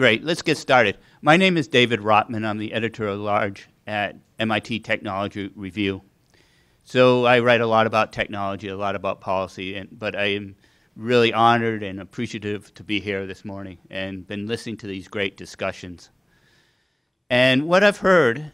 Great. Let's get started. My name is David Rotman. I'm the editor at large at MIT Technology Review. So I write a lot about technology, a lot about policy, and, but I am really honored and appreciative to be here this morning and been listening to these great discussions. And what I've heard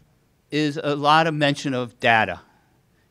is a lot of mention of data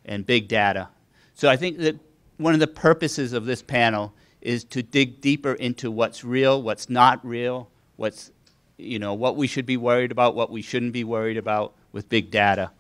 and big data. So I think that one of the purposes of this panel is to dig deeper into what's real, what's not real, what's, you know, what we should be worried about, what we shouldn't be worried about with big data,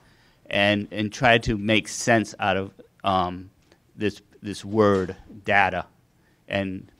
and, and try to make sense out of um, this, this word, data. And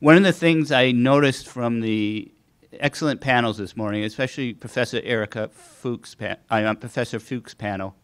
one of the things I noticed from the excellent panels this morning, especially Professor Erica Fuchs, uh, Professor Fuchs' panel,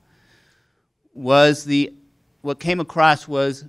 was the what came across was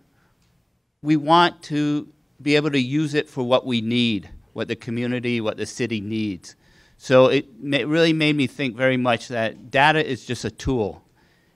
we want to be able to use it for what we need, what the community, what the city needs. So it really made me think very much that data is just a tool.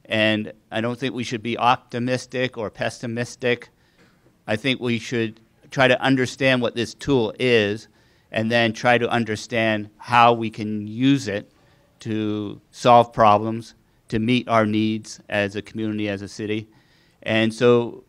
And I don't think we should be optimistic or pessimistic. I think we should try to understand what this tool is and then try to understand how we can use it to solve problems, to meet our needs as a community, as a city. And so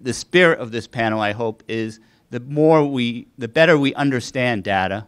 the spirit of this panel, I hope, is the more we, the better we understand data,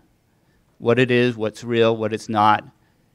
what it is, what's real, what it's not,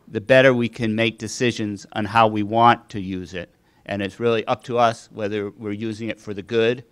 the better we can make decisions on how we want to use it. And it's really up to us whether we're using it for the good,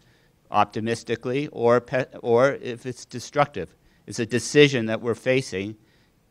optimistically, or, or if it's destructive. It's a decision that we're facing,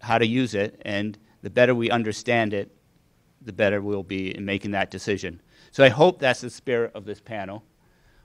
how to use it, and the better we understand it, the better we'll be in making that decision. So I hope that's the spirit of this panel.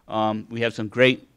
Um, we have some great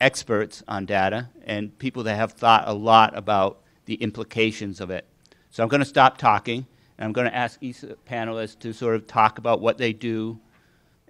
experts on data and people that have thought a lot about the implications of it. So I'm going to stop talking, and I'm going to ask each panelist to sort of talk about what they do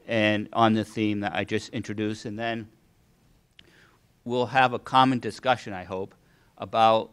and on the theme that I just introduced, and then we'll have a common discussion, I hope, about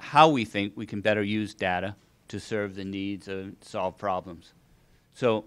how we think we can better use data to serve the needs and solve problems. So,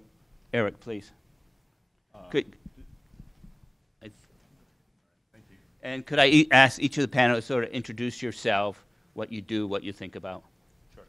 Erik, please. Uh, could, And could I e ask each of the panelists sort of introduce yourself, what you do, what you think about? Sure.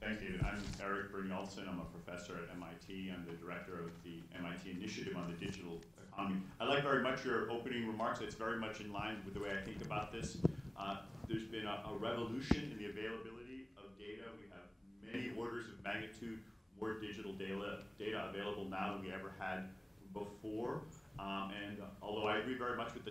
Thank you. I'm Erik Brynjolfsson. I'm a professor at MIT. I'm the director of the MIT Initiative on the Digital Economy. I like very much your opening remarks. It's very much in line with the way I think about this. Uh, there's been a, a revolution in the availability of data. We have many orders of magnitude more digital data, data available now than we ever had before. Um, and although I agree very much with the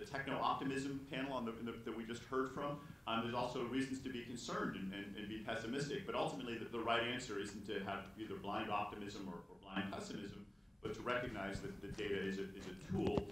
techno-optimism panel on the, the, that we just heard from, um, there's also reasons to be concerned and, and, and be pessimistic. But ultimately, the, the, right answer isn't to have either blind optimism or, or blind pessimism, but to recognize that the data is a, is a tool.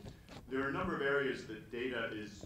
There are a number of areas that data is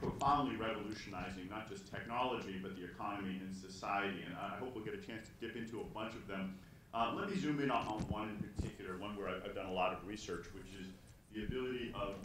profoundly revolutionizing, not just technology, but the economy and society. And I hope we'll get a chance to dip into a bunch of them. Uh, let me zoom in on, on, one in particular, one where I've, I've done a lot of research, which is the ability of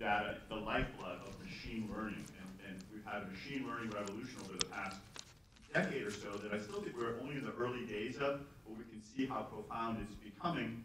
data, the lifeblood of machine learning. And, and we've had a machine learning revolution over the past decade or so that I still think we're only in the early days of, but we can see how profound it's becoming.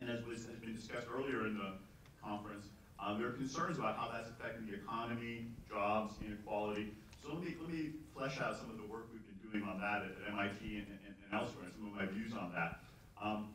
And as was, has been discussed earlier in the conference, um, there are concerns about how that's affecting the economy, jobs, inequality. So let me, let me flesh out some of the work we've been doing on that at, at MIT and, and, and, elsewhere, and some of my views on that. Um,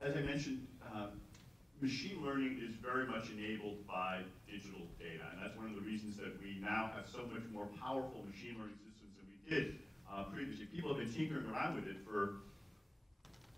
as I mentioned, uh, machine learning is very much enabled by digital data, and that's one of the reasons that we now have so much more powerful machine learning systems than we did uh, previously. People have been tinkering around with it for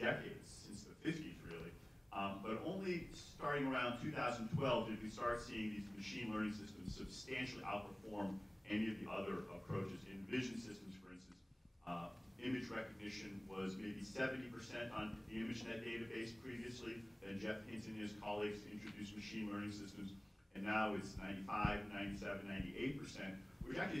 decades, since the 50s really, um, but only starting around 2012 did we start seeing these machine learning systems substantially outperform any of the other approaches. In vision systems, for instance, uh, image recognition was maybe 70% on the ImageNet database previously. Then Geoff Hinton and his colleagues introduced machine learning systems, and now it's 95, 97, 98%, which actually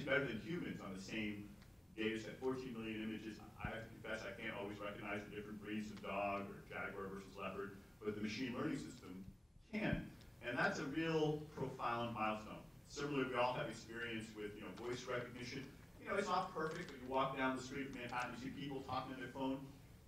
is better than humans on the same data set, 14 million images. I have to confess I can't always recognize the different breeds of dog or jaguar versus leopard, but the machine learning system can. And that's a real profound milestone. Similarly, we all have experience with you know, voice recognition you know, it's not perfect, but you walk down the street of Manhattan, you see people talking on their phone,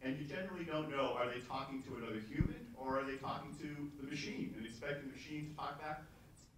and you generally don't know, are they talking to another human, or are they talking to the machine, and expecting the machine to talk back?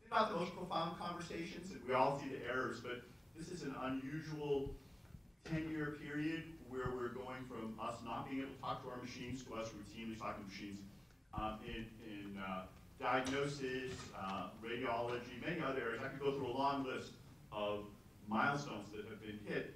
It's not the most profound conversations, and we all see the errors, but this is an unusual ten-year period where we're going from us not being able to talk to our machines to us routinely talking to machines. Um, in, in, uh, diagnosis, uh, radiology, many other areas, I could go through a long list of milestones that have been hit.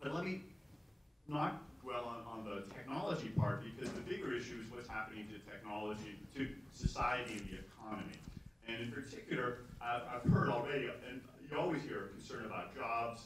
But let me not dwell on, on the technology part, because the bigger issue is what's happening to technology, to society and the economy. And in particular, I've, I've heard already, and you always hear concern about jobs,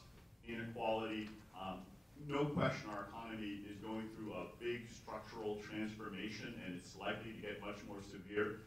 inequality. Um, no question our economy is going through a big structural transformation, and it's likely to get much more severe.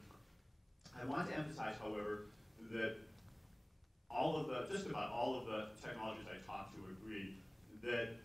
I want to emphasize, however, that all of the, just about all of the technologists I talked to agree that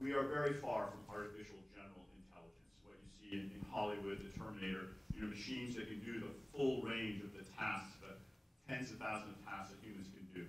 we are very far from artificial general intelligence. What you see in, in Hollywood, the Terminator, you know, machines that can do the full range of the tasks, the tens of thousands of tasks that humans can do.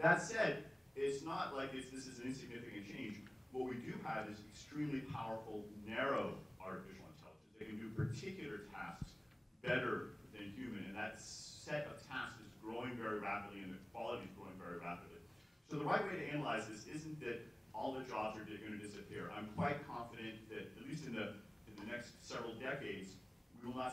That said, it's not like it's, this is an insignificant change. What we do have is extremely powerful, narrow artificial intelligence. They can do particular tasks better than human, and that set of tasks growing very rapidly, and the quality is growing very rapidly. So the right way to analyze this isn't that all the jobs are going to disappear. I'm quite confident that, at least in the, in the next several decades, we will not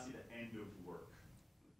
see the end of work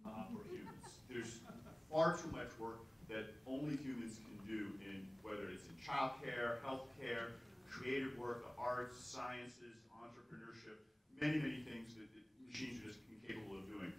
uh, for humans. There's far too much work that only humans can do in whether it's in childcare, healthcare, creative work, the arts, sciences, entrepreneurship, many, many things that, that machines are just incapable of doing.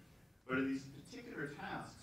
But in these particular tasks,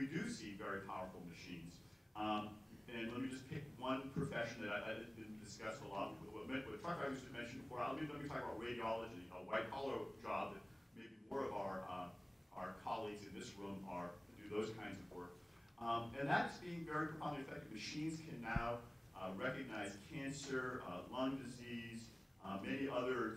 we, do see very powerful machines. Um, and let me just pick one profession that I, I didn't discuss a lot. What, what I used to mention before, me, let me talk about radiology, a white collar job that maybe more of our, uh, our colleagues in this room are do those kinds of work. Um, and that's being very profoundly effective. Machines can now uh, recognize cancer, uh, lung disease, uh, many other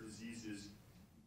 diseases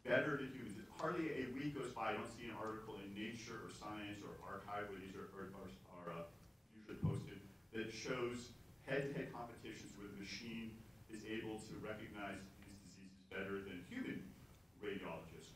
better than humans. Hardly a week goes by, I don't see an article in Nature or Science or arXiv where these are, are, are, uh, usually posted that shows head-to-head competitions where the machine is able to recognize these diseases better than human radiologists.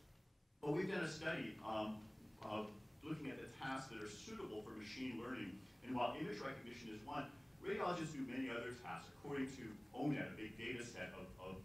But we've done a study um, of looking at the tasks that are suitable for machine learning. And while image recognition is one, radiologists do many other tasks. According to O*NET, a big data set of, of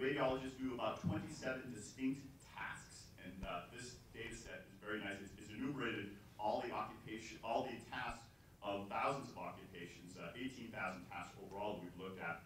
radiologists do about 27 distinct tasks. And uh, this data set is very nice. It's, it's enumerated all the occupation, all the tasks of thousands of occupations, uh, 18,000 tasks overall we've looked at.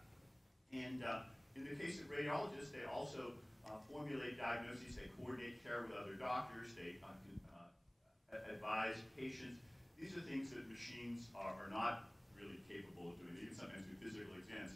And uh, in the case of radiologists, they also uh, formulate diagnoses, they coordinate care with other doctors, they uh, uh, advise patients. These are things that machines are, are, not really capable of doing. They even sometimes do physical exams.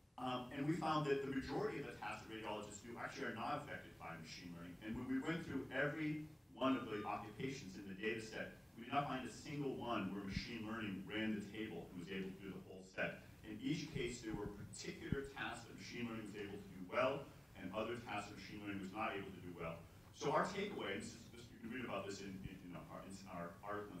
Um, and we found that the majority of the tasks that radiologists do actually are not affected by machine learning. And when we went through every one of the occupations in the data set, we did not find a single one where machine learning ran the table and was able to do the whole set. In each case, there were particular tasks that machine learning was able to do well, and other tasks that machine learning was not able to do well. So our takeaway, and this is, this, you can read about this in, in, in, our, in our, article in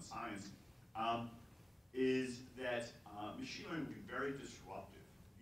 Science, um, is that uh, machine learning will be very disruptive.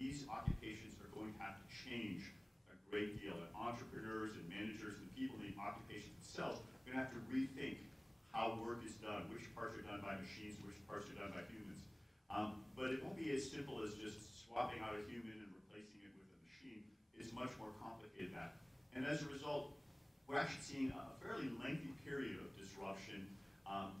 These occupations are going to have to change a great deal, and entrepreneurs and managers and people in the occupations themselves are going to have to rethink how work is done, which parts are done by machines, which parts are done by humans. Um, but it won't be as simple as just swapping out a human and replacing it with a machine. It's much more complicated than that. And as a result, we're actually seeing a fairly lengthy period of disruption. Um,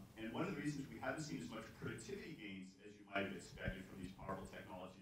and one of the reasons we haven't seen as much productivity gains as you might have expected from these powerful technologies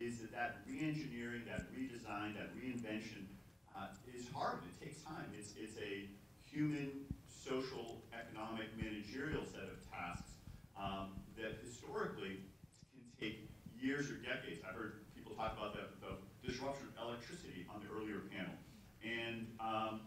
is that that re-engineering, that redesign, that reinvention uh, is hard. It takes time. It's, it's a human social, economic, managerial set of tasks um, that historically can take years or decades. I've heard people talk about the, the disruption of electricity on the earlier panel. And um,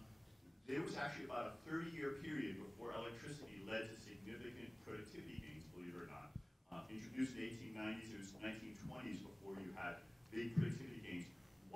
there was actually about a 30-year period before electricity led to significant productivity gains, believe it or not. Uh, introduced in the 1890s, it was 1920s before you had big productivity gains.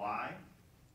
Why?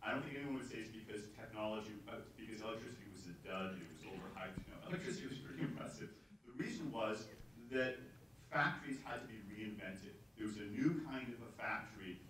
I don't think anyone would say it's because technology, uh, because electricity was a dud, it was overhyped electricity was pretty impressive. The reason was that factories had to be reinvented. There was a new kind of a factory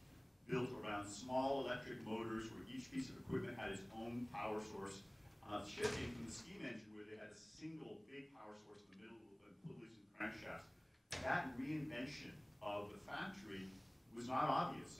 built around small electric motors where each piece of equipment had its own power source, uh, shifting from the steam engine where they had a single big power source in the middle of the loosen crankshaft. that reinvention of the factory was not obvious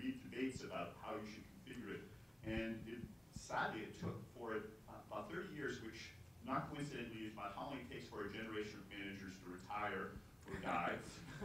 read debates about how you should configure it, and it, sadly, it took for it about 30 years, which not coincidentally is about how long it takes for a generation of managers to retire or die,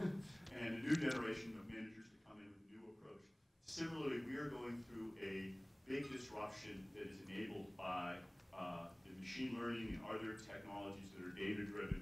and a new generation of managers to come in with a new approach. Similarly, we are going through a big disruption that is enabled by uh, the machine learning and other technologies that are data-driven.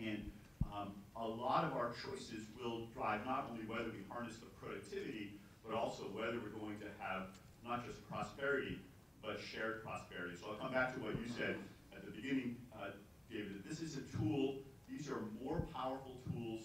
And um, a lot of our choices will drive not only whether we harness the productivity, but also whether we're going to have not just prosperity, but shared prosperity. So I'll come back to what you said at the beginning, uh, David, this is a tool, these are more powerful tools,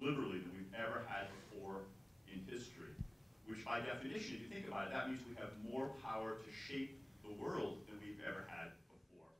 literally, than we've ever had before in history which by definition, if you think about it, that means we have more power to shape the world than we've ever had before.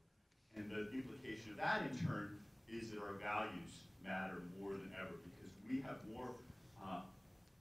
And the implication of that, in turn, is that our values matter more than ever because we have more, uh,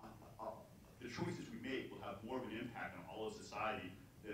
uh, uh, the choices we make will have more of an impact on all of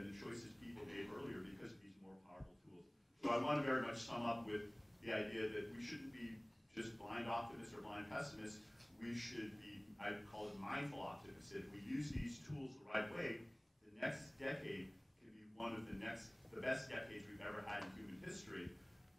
than the choices people made earlier because of these more powerful tools. So I want to very much sum up with the idea that we shouldn't be just blind optimists or blind pessimists. We should be I call it mindful optimists. If we use these tools the right way, the next decade can be one of the next, the best decades we've ever had in human history.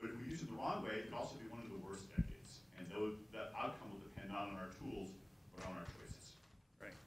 But if we use them the wrong way, it can also be one of the worst decades. And though the outcome will depend not on our tools, but on our choices. Right.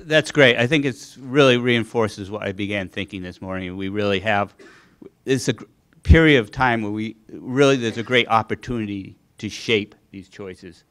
That's great. I think it's really reinforces what I began thinking this morning. We really have, it's a period of time where we really, there's a great opportunity to shape these choices.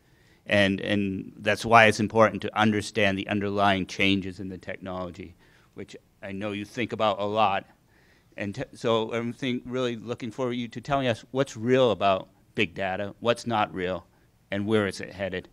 And, and that's why it's important to understand the underlying changes in the technology, which I know you think about a lot. And so I'm think, really looking for you to telling us what's real about big data, what's not real, and where is it headed.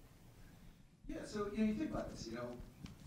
Yeah, so you, know, you think about this, you know,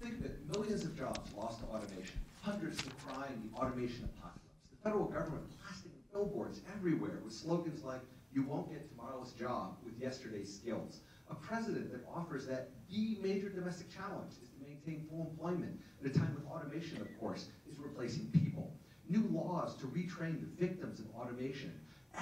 think it, millions of jobs lost to automation, hundreds decrying the automation apocalypse, the federal government blasting billboards everywhere with slogans like, you won't get tomorrow's job with yesterday's skills a president that offers that the major domestic challenge is to maintain full employment at a time when automation, of course, is replacing people. New laws to retrain the victims of automation.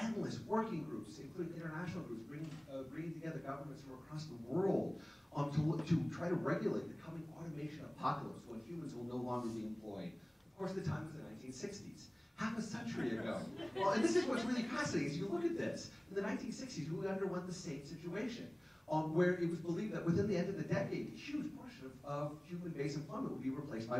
Endless working groups, including international groups, bringing, uh, bringing together governments from across the world um, to, to try to regulate the coming automation apocalypse when humans will no longer be employed. Of course, the time was the 1960s half a century ago. Well, and this is what's really fascinating is you look at this. In the 1960s, we underwent the same situation um, where it was believed that within the end of the decade, a huge portion of, of human-based employment would be replaced by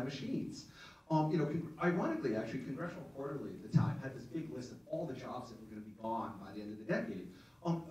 machines. Um, you know, ironically, actually, Congressional Quarterly at the time had this big list of all the jobs that were going to be gone by the end of the decade. Um,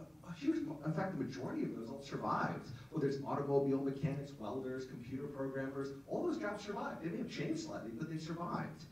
in fact, the majority of those all survived. Whether it's automobile mechanics, welders, computer programmers, all those jobs survived. They may have changed slightly, but they survived.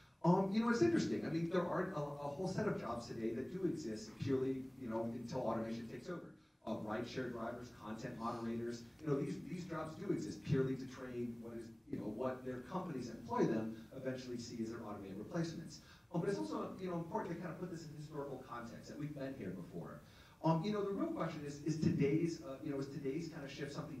Um, you know, it's interesting. I mean, there are a, a, whole set of jobs today that do exist purely, you know, until automation takes over uh, rideshare drivers, content moderators. You know, these, these jobs do exist purely to train what is, you know, what their companies employ them eventually see as their automated replacements. Um, but it's also, you know, important to kind of put this in historical context that we've been here before. Um, you know, the real question is, is today's, uh, you know, is today's kind of shift something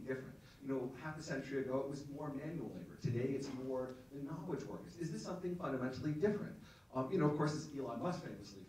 different? You know, half a century ago, it was more manual labor. Today, it's more the knowledge workers. Is this something fundamentally different? Um, you know, of course, as Elon Musk famously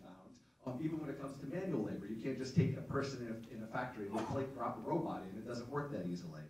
um, even when it comes to manual labor, you can't just take a person in a, in a factory and like drop a robot in. It doesn't work that easily.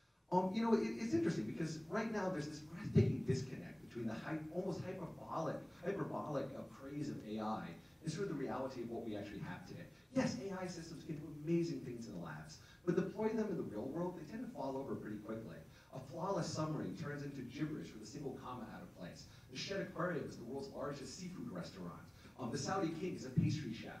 Um, you know, it, it's interesting because right now there's this breathtaking disconnect between the hy almost hyperbolic, hyperbolic uh, praise of AI and sort of the reality of what we actually have today. Yes, AI systems can do amazing things in the labs, but deploy them in the real world, they tend to fall over pretty quickly. A flawless summary turns into gibberish with a single comma out of place. The Shedd Aquarium is the world's largest seafood restaurant. Um, the Saudi king is a pastry chef.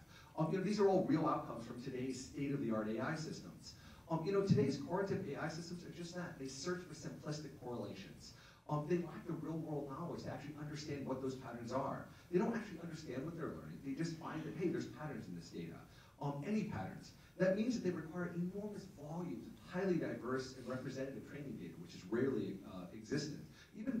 Um, you know, these are all real outcomes from today's state-of-the-art AI systems. Um, you know, today's quantitative AI systems are just that. They search for simplistic correlations. Um, they lack the real-world knowledge to actually understand what those patterns are. They don't actually understand what they're learning. They just find that, hey, there's patterns in this data. Um, any patterns. That means that they require enormous volumes of highly diverse and representative training data, which is rarely uh, existent. Even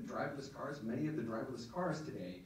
driverless cars, many of the driverless cars today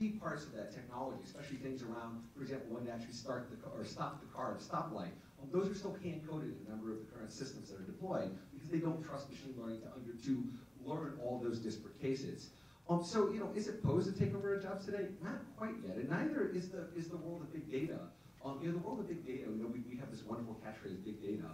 key parts of that technology, especially things around, for example, when to actually start the car or stop the car at a stoplight. Um, those are still hand-coded in a number of the current systems that are deployed because they don't trust machine learning to under to learn all those disparate cases. Um, so, you know, is it posed to take over our jobs today? Not quite yet, and neither is the is the world of big data. Um, you know, the world of big data, you know, we, we have this wonderful catchphrase, big data.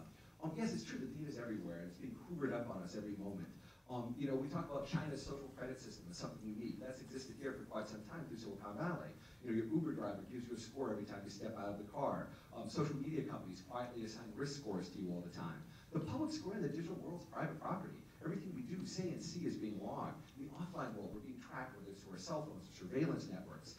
Um, yes, it's true, the data is everywhere, it's being hoovered up on us every moment. Um, you know, we talk about China's social credit system as something unique. That's existed here for quite some time through Silicon Valley. You know, your Uber driver gives you a score every time you step out of the car. Um, social media companies quietly assign risk scores to you all the time. The public square in the digital world is private property. Everything we do, say, and see is being logged. In the offline world, we're being tracked, whether it's through our cell phones or surveillance networks.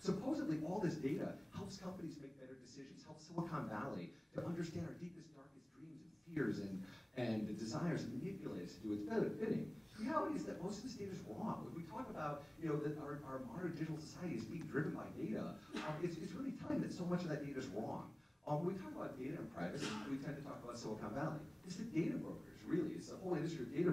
Supposedly, all this data helps companies make better decisions, helps Silicon Valley to understand our deepest, darkest dreams and fears and, and the desires and manipulate us to do its better bidding. The reality is that most of this data is wrong. When we talk about, you know, that our, our modern digital society is being driven by data, um, it's, it's really telling that so much of that data is wrong. Um, when we talk about data and privacy, we tend to talk about Silicon Valley. It's the data brokers, really. It's the whole industry of data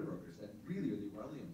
brokers that really are the Orwellian.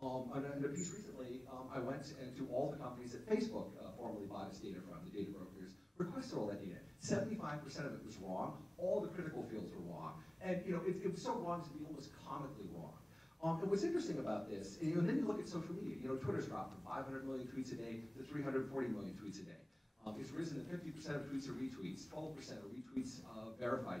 Um, in, a, in a piece recently, um, I went and to all the companies that Facebook uh, formerly bought its data from, the data brokers, requested all that data. 75% of it was wrong. All the critical fields were wrong. And, you know, it, it was so wrong to be almost comically wrong. Um, and what's interesting about this, and, you know, then you look at social media. You know, Twitter's dropped from 500 million tweets a day to 340 million tweets a day. Um, it's risen to 50% of tweets are retweets, 12% are retweets uh, verified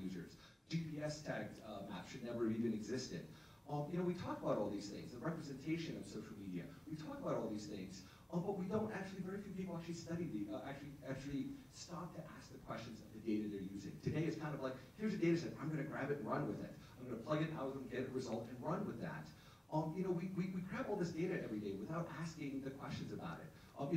users. GPS tagged uh, maps should never have even existed. Um, you know, we talk about all these things, the representation of social media. We talk about all these things, um, but we don't actually, very few people actually study the, uh, actually, actually stop to ask the questions of the data they're using. Today it's kind of like, here's a data set, I'm gonna grab it and run with it. I'm gonna plug it in algorithm, get a result, and run with that. Um, you know, we, we, we grab all this data every day without asking the questions about it. Um, you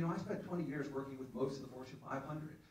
know, I spent 20 years working with most of the Fortune 500.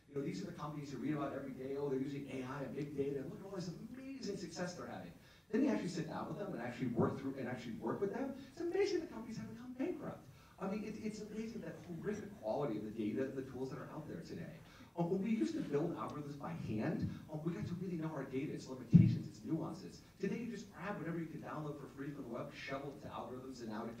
You know, these are the companies you read about every day. Oh, they're using AI and big data. And look at all this amazing success they're having. Then you actually sit down with them and actually work through and actually work with them. It's amazing the companies have become bankrupt. I mean, it, it's amazing that horrific quality of the data, the tools that are out there today. Um, when we used to build algorithms by hand, um, we got to really know our data, its limitations, its nuances. Today, you just grab whatever you can download for free from the web, shovel it to algorithms, and out it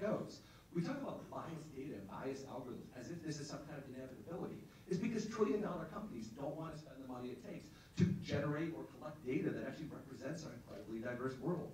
goes. We talk about biased data and biased algorithms as if this is some kind of inevitability. It's because trillion dollar companies don't want to spend the money it takes to generate or collect data that actually represents our diverse world.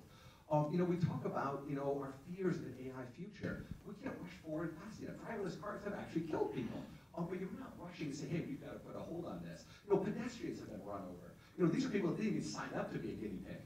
Um, you know, we talk about, you know, our fears in AI future. We can't rush forward fast enough. Driverless cars have actually killed people. Um, but you're not rushing to say, hey, we've got to put a hold on this. You know, pedestrians have been run over. You know, these are people that didn't even sign up to be a guinea pig.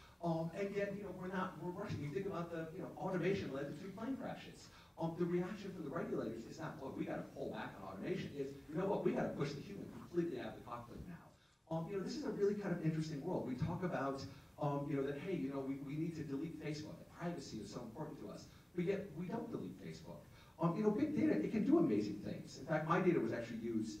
Um, and yet, you know, we're not, we're rushing. You think about the, you know, automation led to two plane crashes. Um, the reaction from the regulators is not, well, we got to pull back on automation. It's, you know what, we got to push the human completely out of the cockpit now. Um, you know, this is a really kind of interesting world. We talk about, um, you know, that, hey, you know, we, we need to delete Facebook. Privacy is so important to us. But yet, we don't delete Facebook. Um, you know, big data, it can do amazing things. In fact, my data was actually used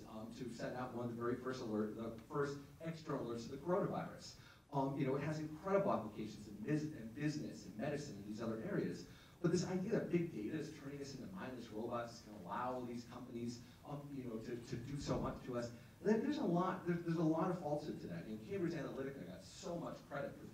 um, to send out one of the very first alert, the first extra alerts to the coronavirus. Um, you know, it has incredible applications in, biz in business and medicine and these other areas. But this idea that big data is turning us into mindless robots is going to allow these companies, um, you know, to, to do so much to us. There's a lot. There's, there's a lot of falsehood to that. Know, Cambridge Analytica got so much credit for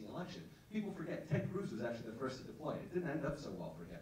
2016 election. People forget Ted Cruz was actually the first to deploy it. It didn't end up so well for him.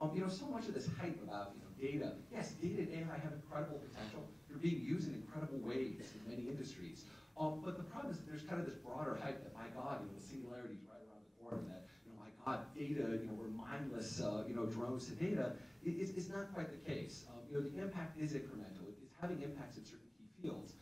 Um, you know, so much of this hype about you know data. Yes, data and AI have incredible potential. They're being used in incredible ways in many industries. Um, but the problem is that there's kind of this broader hype that my God, you know, the singularity is right around the corner. That you know, my God, data. You know, we're mindless. Uh, you know, drones to data. It, it's, it's not quite the case. Um, you know, the impact is incremental. It's having impacts in certain key fields.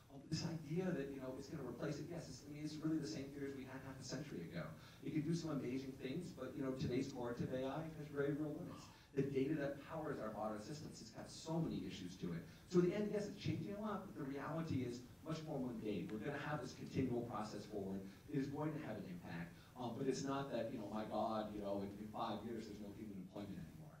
This idea that you know it's going to replace it. Yes, it's, I mean, it's really the same fears we had half a century ago. It can do some amazing things, but you know, today's generative AI has very real limits the data that powers our modern systems has got so many issues to it. So in the end, yes, it's changing a lot, but the reality is much more mundane. We're going to have this continual process forward. It is going to have an impact, um, but it's not that, you know, my God, you know, in, in five years there's no human employment anymore.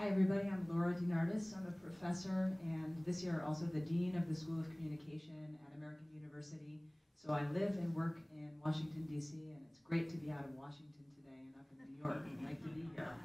Hi, everybody. I'm Laura DeNardis. I'm a professor and this year also the Dean of the School of Communication at American University. So I live and work in Washington, D.C., and it's great to be out of Washington today and up in New York. I like to be here.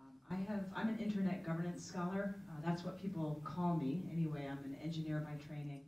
Um, I have, I'm an internet governance scholar. Uh, that's what people call me. Anyway, I'm an engineer by training.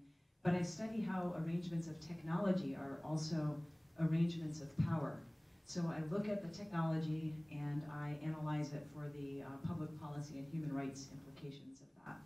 But I study how arrangements of technology are also arrangements of power. So I look at the technology and I analyze it for the uh, public policy and human rights implications of that.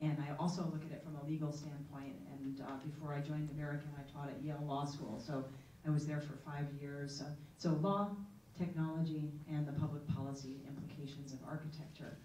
And I also look at it from a legal standpoint. And uh, before I joined American, I taught at Yale Law School. So I was there for five years. Uh, so law, technology, and the public policy implications of architecture.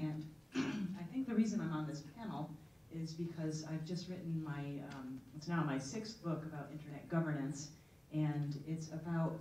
And I think the reason I'm on this panel is because I've just written my, um, it's now my sixth book about internet governance, and it's about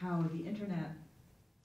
how the internet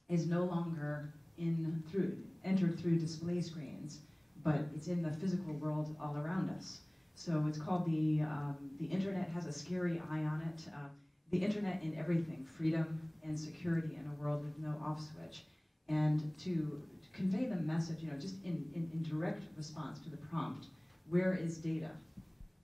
is no longer in through entered through display screens, but it's in the physical world all around us. So it's called the um, the internet has a scary eye on it. Uh, the internet in everything, freedom and security in a world with no off switch, and to convey the message, you know, just in, in, in direct response to the prompt, where is data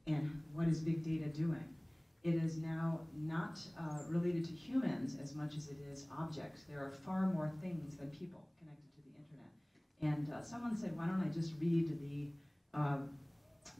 and what is big data doing? It is now not uh, related to humans as much as it is objects. There are far more things than people connected to the internet. And uh, someone said, why don't I just read the, uh,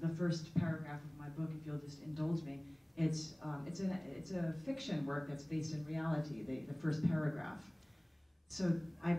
the first paragraph of my book, if you'll just indulge me. It's, um, it's, a, it's a fiction work that's based in reality, the, the first paragraph. So I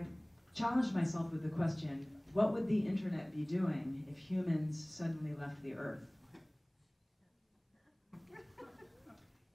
challenged myself with the question, what would the internet be doing if humans suddenly left the earth?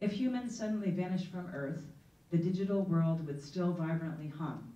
If humans suddenly vanished from Earth, the digital world would still vibrantly hum.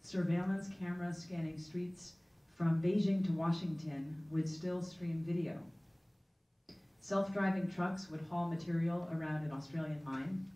Surveillance cameras scanning streets from Beijing to Washington would still stream video. Self-driving trucks would haul material around an Australian mine.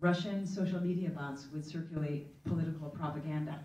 Russian social media bots would circulate political propaganda.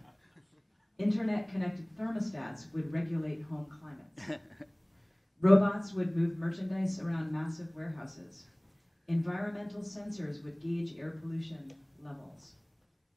Internet-connected thermostats would regulate home climates. Robots would move merchandise around massive warehouses. Environmental sensors would gauge air pollution levels.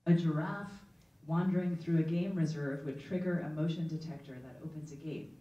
A giraffe wandering through a game reserve would trigger a motion detector that opens a gate.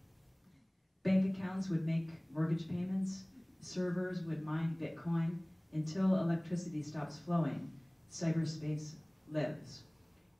Bank accounts would make mortgage payments. Servers would mine Bitcoin until electricity stops flowing. Cyberspace lives.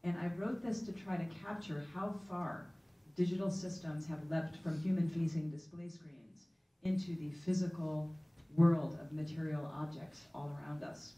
And I wrote this to try to capture how far digital systems have leapt from human-facing display screens into the physical world of material objects all around us.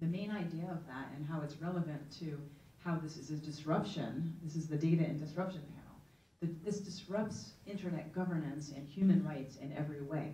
The main idea of that and how it's relevant to how this is a disruption, this is the data and disruption panel, that this disrupts internet governance and human rights in every way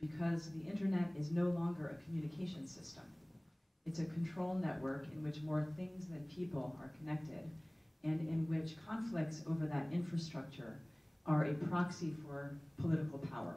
because the internet is no longer a communication system. It's a control network in which more things than people are connected and in which conflicts over that infrastructure are a proxy for political power.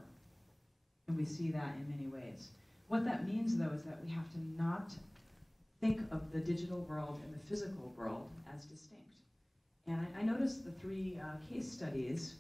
And we see that in many ways. What that means, though, is that we have to not think of the digital world and the physical world as distinct. And I, I noticed the three uh, case studies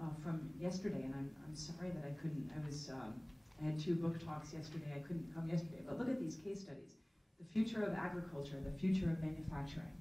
uh, from yesterday, and I'm, I'm sorry that I couldn't, I was, um, I had two book talks yesterday, I couldn't come yesterday, but look at these case studies. The future of agriculture, the future of manufacturing,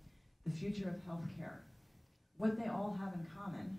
the future of healthcare. What they all have in common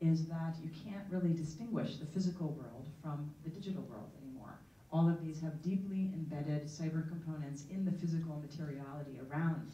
is that you can't really distinguish the physical world from the digital world anymore. All of these have deeply embedded cyber components in the physical materiality around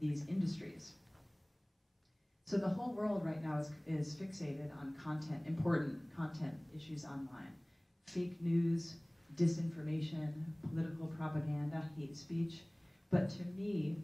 these industries. So the whole world right now is, is fixated on content, important content issues online. Fake news, disinformation, political propaganda, hate speech. But to me,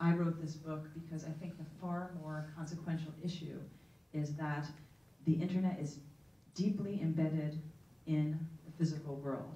I wrote this book because I think the far more consequential issue is that the internet is deeply embedded in the physical world.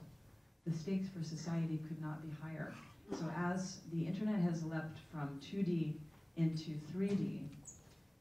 The stakes for society could not be higher. So as the internet has leapt from 2D into 3D,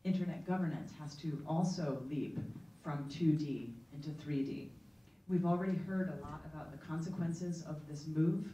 internet governance has to also leap from 2D into 3D. We've already heard a lot about the consequences of this move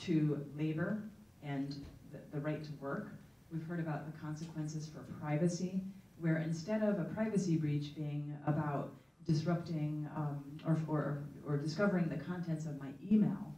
to labor and the, the right to work. We've heard about the consequences for privacy where instead of a privacy breach being about disrupting um, or, or, or discovering the contents of my email,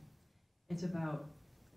it's about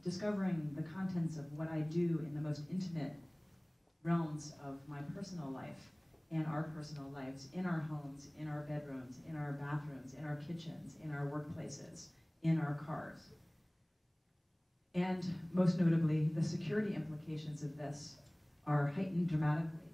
discovering the contents of what I do in the most intimate realms of my personal life and our personal lives, in our homes, in our bedrooms, in our bathrooms, in our kitchens, in our workplaces, in our cars. And most notably, the security implications of this are heightened dramatically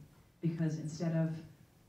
because instead of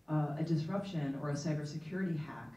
uh, a disruption or a cybersecurity hack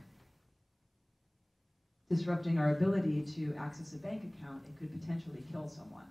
disrupting our ability to access a bank account, it could potentially kill someone.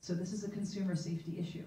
So this is a consumer safety issue.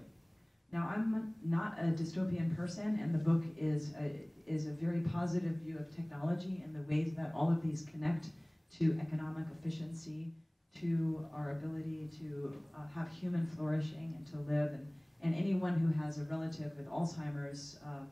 Now, I'm not a dystopian person, and the book is a, is a very positive view of technology and the ways that all of these connect to economic efficiency, to our ability to uh, have human flourishing and to live and and anyone who has a relative with Alzheimer's uh,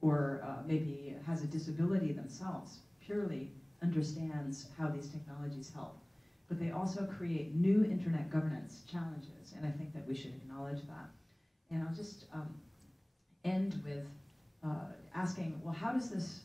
or uh, maybe has a disability themselves, purely understands how these technologies help. But they also create new internet governance challenges, and I think that we should acknowledge that. And I'll just um, end with uh, asking, well, how does this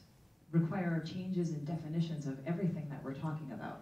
require changes in definitions of everything that we're talking about?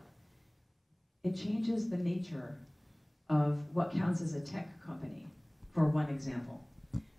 It changes the nature of what counts as a tech company, for one example.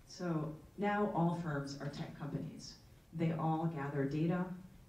So now all firms are tech companies. They all gather data,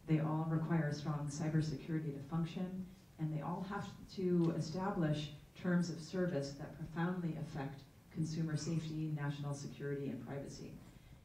they all require strong cybersecurity to function, and they all have to establish terms of service that profoundly affect consumer safety, national security, and privacy.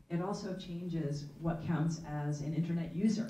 It also changes what counts as an internet user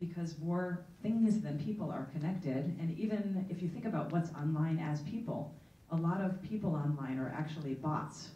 because more things than people are connected. And even if you think about what's online as people, a lot of people online are actually bots.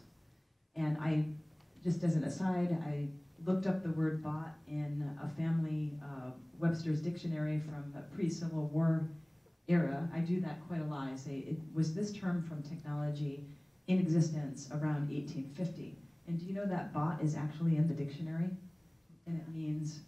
And I, just as an aside, I looked up the word bot in a family uh, Webster's dictionary from the pre-Civil War era. I do that quite a lot. I say, it was this term from technology in existence around 1850. And do you know that bot is actually in the dictionary? And it means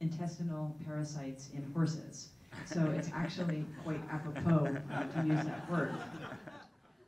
intestinal parasites in horses. So it's actually quite apropos to use that word.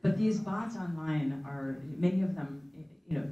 But these bots online are, many of them, you know,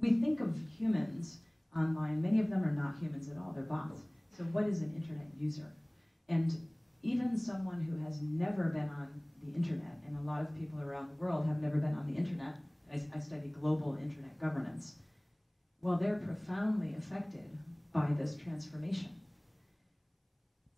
we think of humans online, many of them are not humans at all, they're bots. So what is an internet user? And even someone who has never been on the internet, and a lot of people around the world have never been on the internet, I, I study global internet governance, well, they're profoundly affected by this transformation.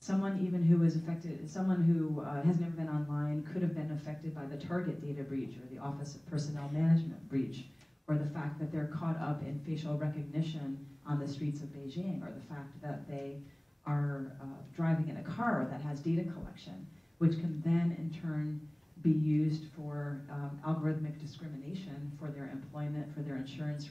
Someone even who affected, someone who uh, has never been online could have been affected by the Target data breach or the Office of Personnel Management breach, or the fact that they're caught up in facial recognition on the streets of Beijing, or the fact that they are uh, driving in a car that has data collection, which can then in turn be used for um, algorithmic discrimination for their employment, for their insurance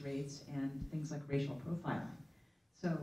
rates, and things like racial profiling. So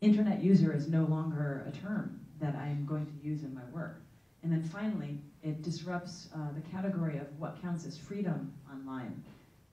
internet user is no longer a term that I'm going to use in my work. And then finally, it disrupts uh, the category of what counts as freedom online.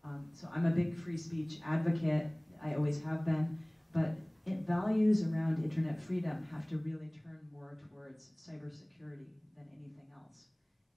Um, so I'm a big free speech advocate, I always have been, but it, values around internet freedom have to really turn more towards cybersecurity than anything else.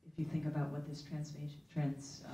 If you think about what this transformation, trans, uh,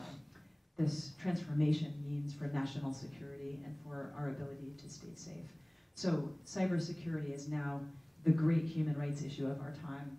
this transformation means for national security and for our ability to stay safe. So cybersecurity is now the great human rights issue of our time.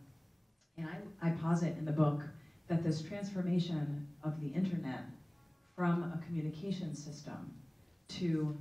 And I, I posit in the book that this transformation of the internet from a communication system to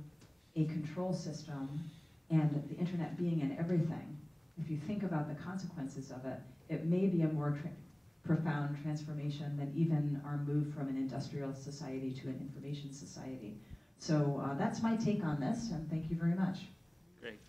a control system and the internet being in everything, if you think about the consequences of it, it may be a more tra profound transformation than even our move from an industrial society to an information society. So uh, that's my take on this, and thank you very much. Great.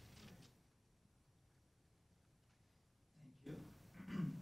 Thank you.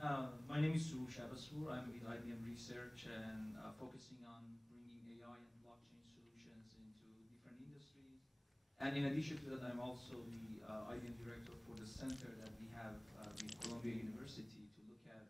Uh, my name is Soroush Abbaspour. I'm with IBM Research and uh, focusing on bringing AI and blockchain solutions into different industries. And in addition to that, I'm also the uh, IBM director for the center that we have uh, with Columbia University to look at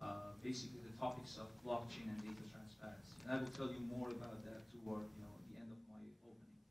uh, basically the topics of blockchain and data transparency. And I will tell you more about that toward you know the end of my opening.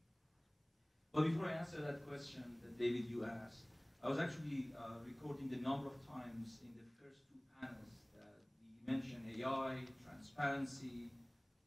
But before I answer that question that David you asked, I was actually uh, recording the number of times in the first two panels that we mentioned AI, transparency,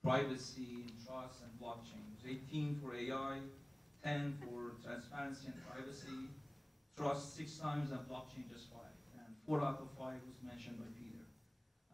privacy, and trust, and blockchain. It was 18 for AI, 10 for transparency and privacy, trust six times, and blockchain just five. And four out of five was mentioned by Peter.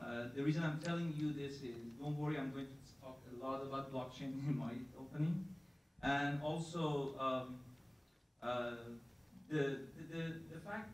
Uh, the reason I'm telling you this is, don't worry, I'm going to talk a lot about blockchain in my opening. And also, um, uh, the, the, the fact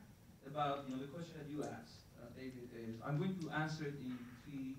about, you know, the question that you asked, uh, David, is I'm going to answer it in three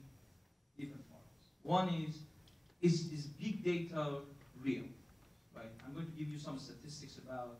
different parts. One is, is, is big data real? Right? I'm going to give you some statistics about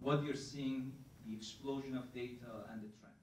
what you're seeing, the explosion of data and the trend.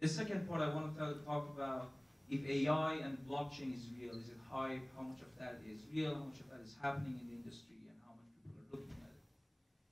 The second part I want to talk about if AI and blockchain is real, is it hype, how much of that is real, how much of that is happening in the industry, and how much people are looking at it.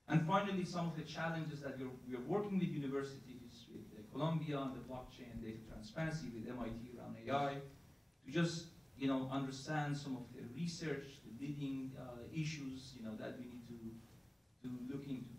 And finally, some of the challenges that you're, we're working with universities, Columbia on the blockchain data transparency, with MIT around AI, to just you know, understand some of the research, the leading uh, issues you know, that we need to, to look into.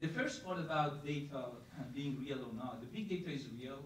the first part about data being real or not, the big data is real.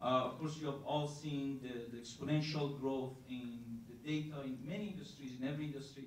Uh, of course, you have all seen the, the, exponential growth in the data in many industries, in every industry.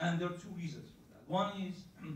And there are two reasons for that. One is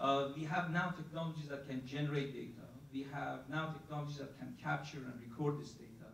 uh, we have now technologies that can generate data. We have now technologies that can capture and record this data,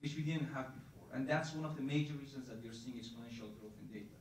which we didn't have before. And that's one of the major reasons that we are seeing exponential growth in data.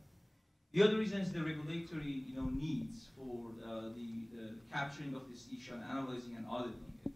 The other reason is the regulatory you know, needs for uh, the, the, capturing of this issue and analyzing and auditing it.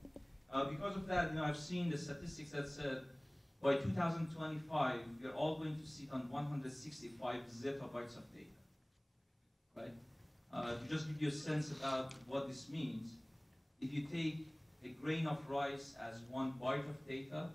Uh, because of that, you know, I've seen the statistics that said by 2025, we're all going to sit on 165 zettabytes of data, right? Uh, to just give you a sense about what this means, if you take grain of rice as one byte of data,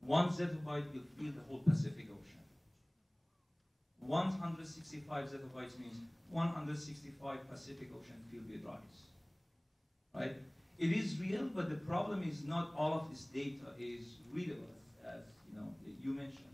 one zettabyte will fill the whole Pacific Ocean. 165 zettabytes means 165 Pacific Ocean filled with rice. Right? It is real, but the problem is not all of this data is readable, as you know you mentioned.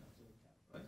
Right?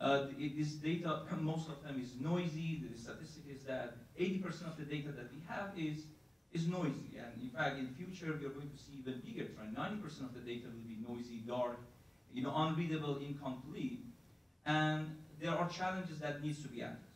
Uh, this data, most of them is noisy. The statistic is that 80% of the data that we have is is noisy, and in fact, in future we are going to see even bigger trend. 90% of the data will be noisy, dark, you know, unreadable, incomplete, and there are challenges that needs to be addressed.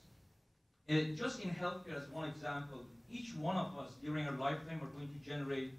Uh, just in healthcare, as one example, each one of us during our lifetime are going to generate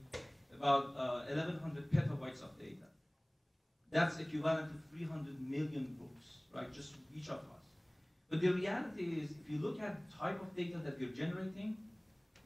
about uh, 1,100 petabytes of data. That's equivalent to 300 million books, right? Just each of us. But the reality is, if you look at the type of data that we're generating,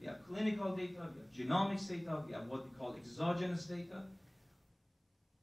we have clinical data, we have genomics data, we have what we call exogenous data.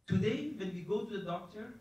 Today, when we go to the doctor,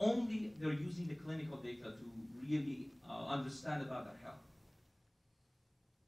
only they're using the clinical data to really uh, understand about their health.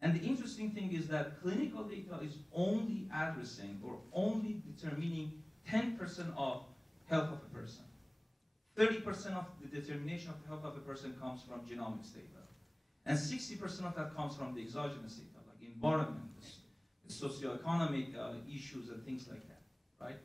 And the interesting thing is that clinical data is only addressing or only determining 10% of health of a person. 30% of the determination of the health of a person comes from genomics data. And 60% of that comes from the exogenous data, environment, socioeconomic uh, issues and things like that, right?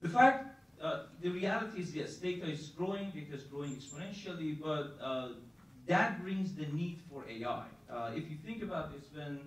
The fact uh, the reality is, yes, data is growing, data is growing exponentially, but uh, that brings the need for AI. Uh, if you think about this, when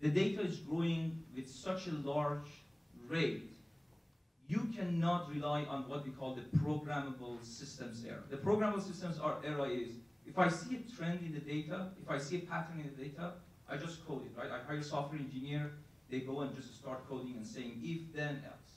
the data is growing with such a large rate, you cannot rely on what we call the programmable systems era. The programmable systems era is, if I see a trend in the data, if I see a pattern in the data, I just code it, right? I hire a software engineer, they go and just start coding and saying if, then, else.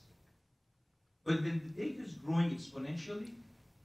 But when the data is growing exponentially,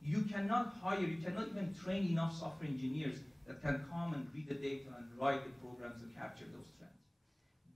you cannot hire, you cannot even train enough software engineers that can come and read the data and write the programs to capture those trends.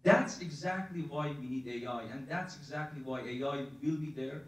That's exactly why we need AI, and that's exactly why AI will be there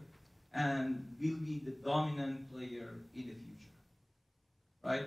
and will be the dominant player in the future. Right?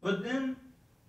But then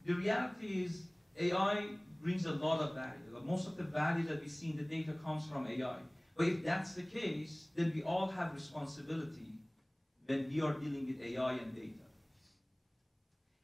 the reality is AI brings a lot of value. Most of the value that we see in the data comes from AI. But if that's the case, then we all have responsibility when we are dealing with AI and data.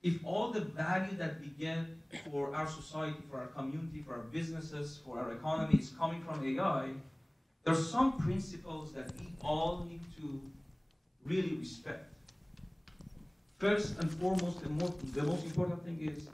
If all the value that we get for our society, for our community, for our businesses, for our economy is coming from AI, there are some principles that we all need to really respect. First and foremost, the most, the most important thing is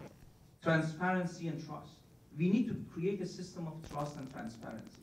transparency and trust. We need to create a system of trust and transparency.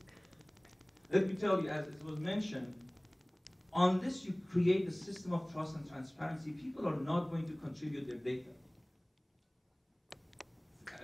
Let me tell you, as it was mentioned, unless you create a system of trust and transparency, people are not going to contribute their data.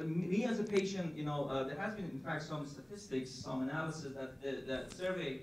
Me as a patient, you know, uh, there has been, in fact, some statistics, some analysis that the, that survey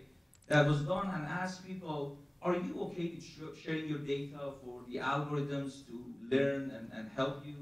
that was done and asked people, are you okay with sh sharing your data for the algorithms to learn and, and help you?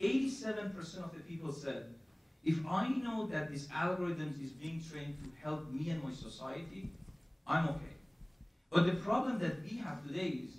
87% of the people said, if I know that this algorithms is being trained to help me and my society, I'm okay. But the problem that we have today is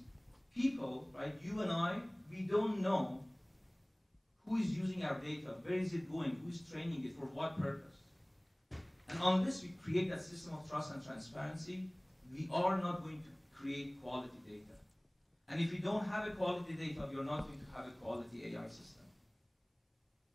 people, right, you and I, we don't know who is using our data, where is it going, who's training it, for what purpose. And unless we create that system of trust and transparency, we are not going to create quality data. And if you don't have a quality data, you're not going to have a quality AI system.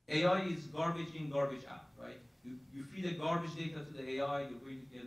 AI is garbage in, garbage out, right? You, you feed the garbage data to the AI, you're going to get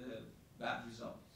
bad results.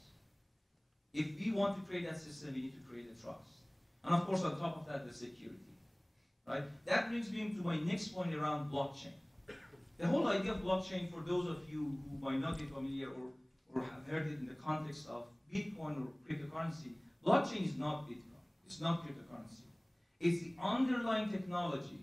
If we want to create that system, we need to create a trust. And of course, on top of that, the security, right? That brings me to my next point around blockchain. The whole idea of blockchain, for those of you who might not be familiar or, or have heard it in the context of Bitcoin or cryptocurrency, blockchain is not Bitcoin. It's not cryptocurrency. It's the underlying technology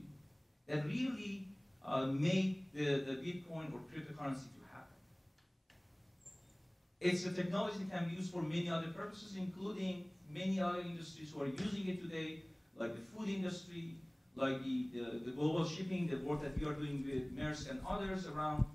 that really uh, made the, the Bitcoin or cryptocurrency to happen. It's a technology that can be used for many other purposes, including many other industries who are using it today, like the food industry, like the, the, the global shipping, the work that we are doing with Maersk and others around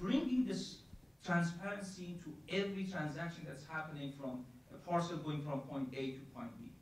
bringing this transparency to every transaction that's happening from a parcel going from point A to point B.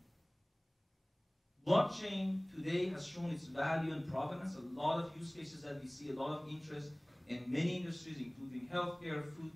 Blockchain today has shown its value and provenance. A lot of use cases that we see, a lot of interest in many industries, including healthcare, food,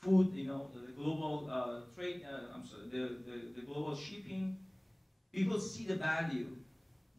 food, you know, the global uh, trade, uh, I'm sorry, the, the, the global shipping. People see the value,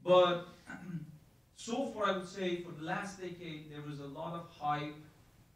but so far I would say for the last decade there was a lot of hype.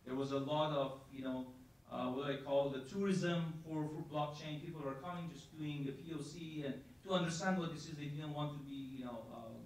There was a lot of you know uh, what I call the tourism for, for blockchain. People are coming just doing the POC and to understand what this is. They didn't want to be you know um,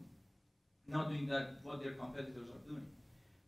not doing that what their competitors are doing.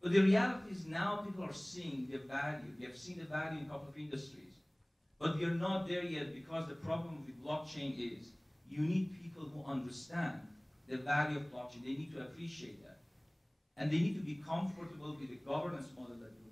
But the reality is now people are seeing the value. They have seen the value in a couple of industries. But we are not there yet because the problem with blockchain is you need people who understand the value of blockchain. They need to appreciate that. And they need to be comfortable with the governance model that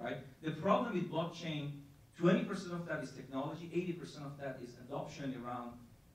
right? The problem with blockchain, 20% of that is technology, 80% of that is adoption around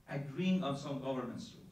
agreeing on some governance rules.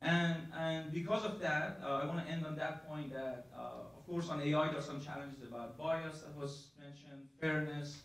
And, and because of that, uh, I want to end on that point that, uh, of course, on AI, there are some challenges about bias that was mentioned, fairness.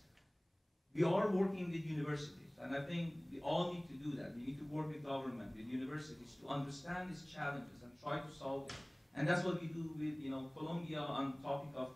We are working with universities, and I think we all need to do that. We need to work with government, with universities, to understand these challenges and try to solve them. And that's what we do with, you know, Columbia on topic of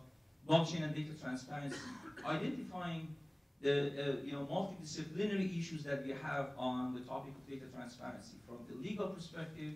blockchain and data transparency, identifying the uh, you know multidisciplinary issues that we have on the topic of data transparency, from the legal perspective,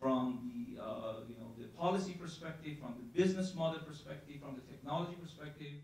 from the uh, you know the policy perspective, from the business model perspective, from the technology perspective,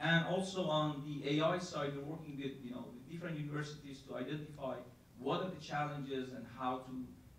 and also on the AI side, we're working with you know different universities to identify what are the challenges and how to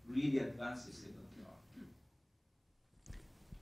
really advance this art.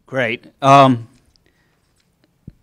Great. Um,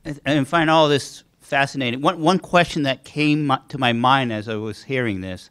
and, and find all this fascinating. One, one question that came to my mind as I was hearing this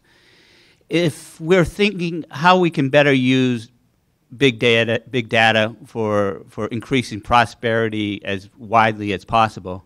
if we're thinking how we can better use big data, big data for, for increasing prosperity as widely as possible,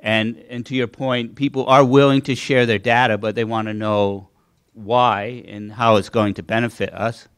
and, and to your point, people are willing to share their data, but they want to know why and how it's going to benefit us.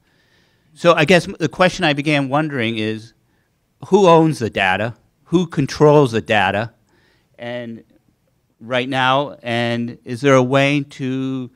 So I guess the question I began wondering is who owns the data? Who controls the data? And right now, and is there a way to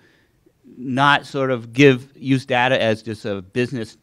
not sort of give use data as just a business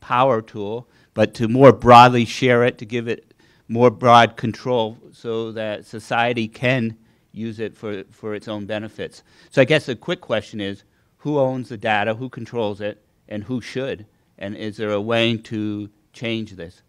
power tool, but to more broadly share it, to give it more broad control so that society can use it for, for its own benefits. So I guess the quick question is who owns the data, who controls it, and who should? And is there a way to change this?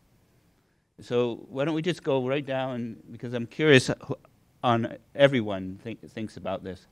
So why don't we just go right down, because I'm curious on everyone think, thinks about this.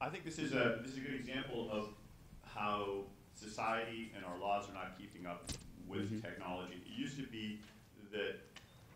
I think this is a this is a good example of how society and our laws are not keeping up with Mhm. technology. It used to be that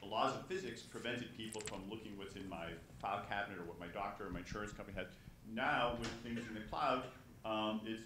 the laws of physics prevented people from looking what's in my file cabinet or what my doctor or my insurance company had. Now, with things in the cloud, um, it's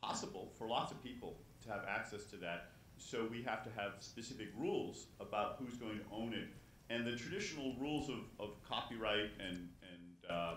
possible for lots of people to have access to that. So we have to have specific rules about who's going to own it. And the traditional rules of, of copyright and, and uh,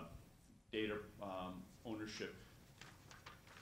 data um, ownership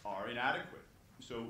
are inadequate. So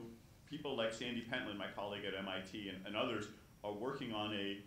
people like Sandy Pentland, my colleague at MIT, and, and others are working on a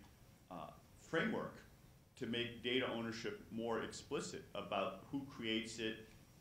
uh, framework to make data ownership more explicit about who creates it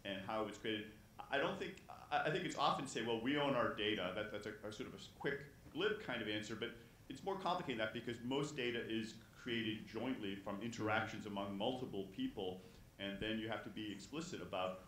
and how it's created. I don't think, I, think it's often say, well, we own our data. That, that's a, a sort of a quick, glib kind of answer, but it's more complicated than that because most data is created jointly from interactions among multiple people, and then you have to be explicit about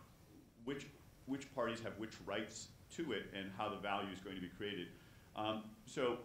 which, which parties have which rights to it and how the value is going to be created. Um, so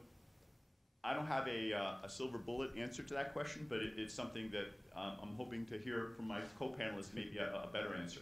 I don't have a, uh, a silver bullet answer to that question, but it, it's something that um, I'm hoping to hear from my co-panelists maybe a, a better answer.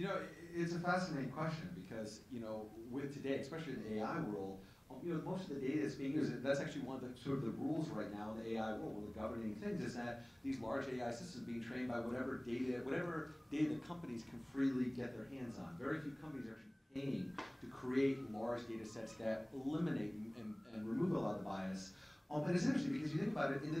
You know, it's a fascinating question because, you know, with today, especially in the AI world, um, you know, most of the data that's being used, that's actually one of the, sort of the rules right now in the AI world, one of the governing things is that these large AI systems being trained by whatever data, whatever data companies can freely get their hands on. Very few companies are actually paying to create large data sets that eliminate and, and, remove a lot of bias. Um, and it's interesting because you think about it, in the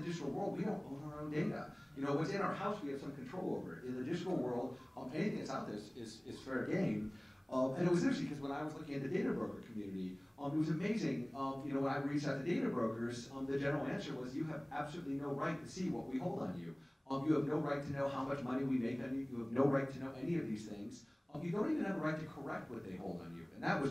digital world, we don't own our own data. You know, what's in our house, we have some control over. it. In the digital world, um, anything that's out there is, is, is fair game. Um, and it was interesting because when I was looking at the data broker community, um, it was amazing. Um, you know, when I reached out to data brokers, um, the general answer was, "You have absolutely no right to see what we hold on you. Um, you have no right to know how much money we make on you. You have no right to know any of these things. Um, you don't even have a right to correct what they hold on you." And that was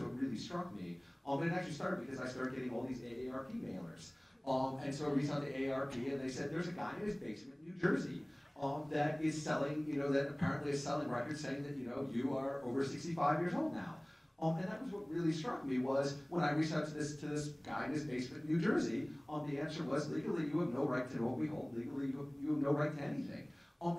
what really struck me. And it actually started because I started getting all these AARP mailers. Um, and so I reached out to AARP, and they said, "There's a guy in his basement in New Jersey." Um, that is selling, you know, that apparently is selling records saying that, you know, you are over 65 years old now. Um, and that was what really struck me was when I reached out to this to this guy in his basement in New Jersey. Um, the answer was legally you have no right to know what we hold. Legally you have, you have no right to anything. Um,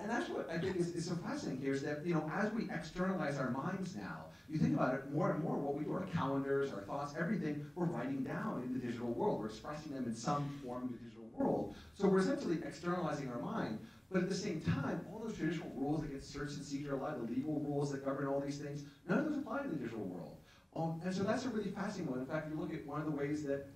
and that's what I think is, is so fascinating here is that you know as we externalize our minds now, you think about it more and more. What we do, our calendars, our thoughts, everything, we're writing down in the digital world. We're expressing them in some form in the digital world. So we're essentially externalizing our mind. But at the same time, all those traditional rules against search and seizure, a lot of the legal rules that govern all these things, none of those apply in the digital world. Um, and so that's a really fascinating one. In fact, you look at one of the ways that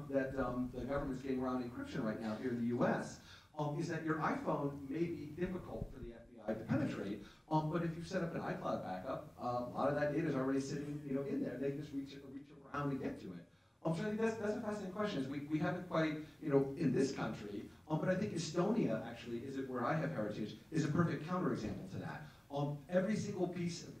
that um, the government's getting around encryption right now here in the U.S. Um, is that your iPhone may be difficult for the FBI to penetrate, um, but if you set up an iCloud backup, uh, a lot of that data is already sitting, you know, in there. They just reach reach around and get to it. Um, so I think that's, that's a fascinating question. Is we, we haven't quite, you know, in this country, um, but I think Estonia actually is it where I have heritage is a perfect counterexample to that. Um, every single piece of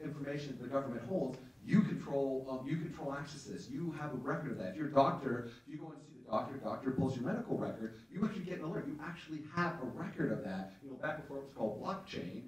information the government holds, you control. Um, you control access to this. You have a record of that. If you're a doctor, you go and see the doctor. Doctor pulls your medical record. You actually get an alert. You actually have a record of that. You know, back before it was called blockchain,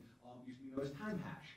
known as time hash.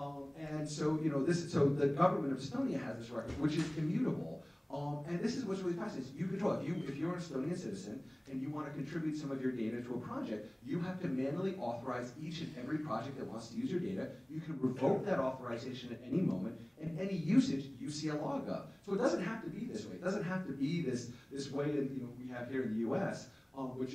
Um, and so, you know, this. So the government of Estonia has this record, which is immutable. Um, and this is what's really fascinating. You control, if, you, if you're an Estonian citizen and you want to contribute some of your data to a project, you have to manually authorize each and every project that wants to use your data. You can revoke that authorization at any moment, and any usage, you see a log of. So it doesn't have to be this way. It doesn't have to be this, this way that you know, we have here in the US, um, which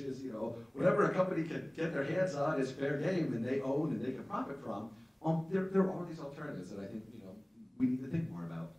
is, you know, whatever a company can get their hands on is fair game and they own and they can profit from. Um, there, there are these alternatives that I think, you know, we need to think more about.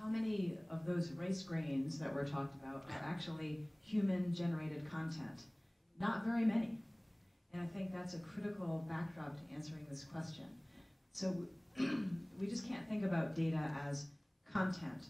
How many of those rice grains that were talked about are actually human-generated content? Not very many. And I think that's a critical backdrop to answering this question. So we just can't think about data as content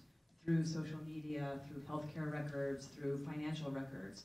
through social media, through healthcare records, through financial records.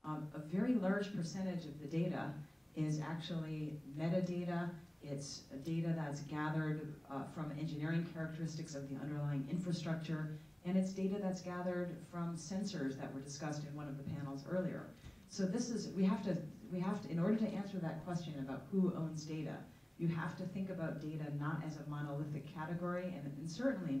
Um, a very large percentage of the data is actually metadata it's data that's gathered uh, from engineering characteristics of the underlying infrastructure, and it's data that's gathered from sensors that were discussed in one of the panels earlier. So this is, we have to, we have to, in order to answer that question about who owns data, you have to think about data not as a monolithic category and, and certainly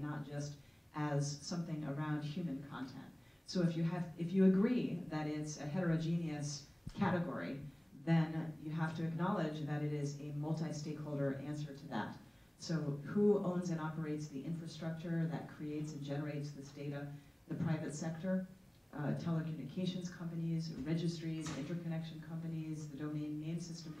not just as something around human content. So if you have, if you agree that it's a heterogeneous category, then you have to acknowledge that it is a multi-stakeholder answer to that. So who owns and operates the infrastructure that creates and generates this data? The private sector, uh, telecommunications companies, registries, interconnection companies, the domain name system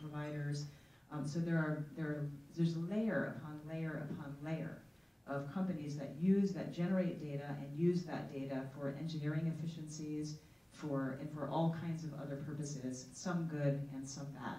providers. Um, so there are, there are, there's layer upon layer upon layer of companies that use, that generate data and use that data for engineering efficiencies, for, and for all kinds of other purposes, some good and some bad.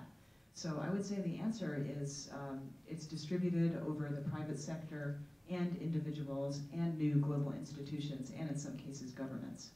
So I would say the answer is um, it's distributed over the private sector and individuals and new global institutions and in some cases governments.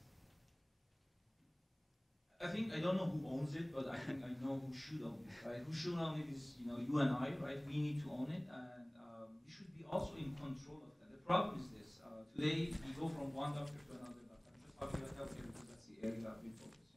I think I don't know who owns it, but I think I know who should own it, right? Who should own it is you know you and I, right? We need to own it, and um, we should be also in control of that. The problem is this: uh, today we go from one doctor to another doctor. I'm just talking about healthcare because that's the area I've been focusing.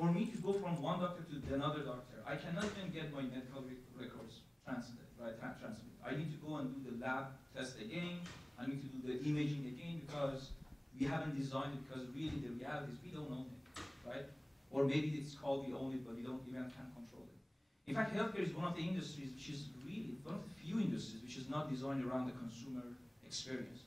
For me to go from one doctor to another doctor, I cannot even get my medical records translated, right, tra transmitted. I need to go and do the lab test again. I need to do the imaging again because we haven't designed it because really the reality is we don't own it, right? Or maybe it's called the it, but we don't even can control it. In fact, healthcare is one of the industries which is really one of the few industries which is not designed around the consumer experience.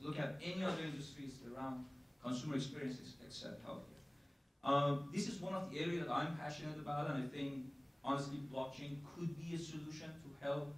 Look at any other industries around consumer experiences except healthcare. Um, this is one of the areas that I'm passionate about, and I think honestly, blockchain could be a solution to help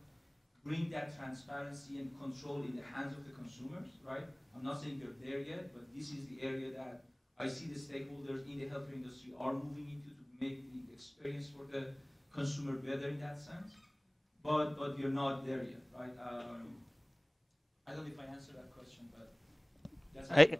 bring that transparency and control in the hands of the consumers, right? I'm not saying they're there yet, but this is the area that I see the stakeholders in the healthcare industry are moving into to make the experience for the consumer better in that sense. But but we're not there yet, right? Um, I don't know if I answered that question, but that's. I-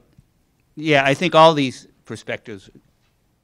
Yeah, I think all these perspectives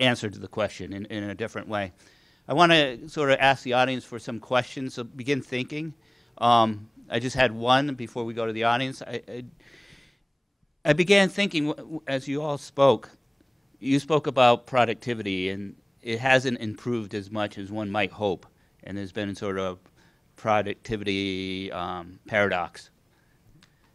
answer to the question in, in a different way. I want to sort of ask the audience for some questions, so begin thinking. Um, I just had one before we go to the audience. I, I, I began thinking as you all spoke. You spoke about productivity, and it hasn't improved as much as one might hope, and there's been sort of productivity um, paradox.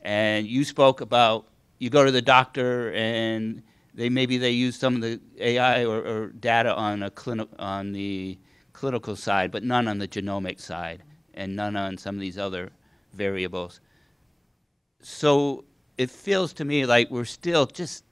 And you spoke about you go to the doctor and they maybe they use some of the AI or, or data on a on the clinical side, but none on the genomic side, and none on some of these other variables. So it feels to me like we're still just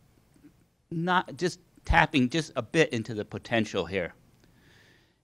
not just tapping just a bit into the potential here.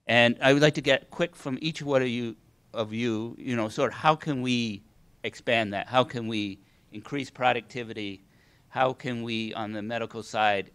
And I would like to get quick from each one of you of you, you know, sort of how can we expand that? How can we increase productivity? How can we, on the medical side,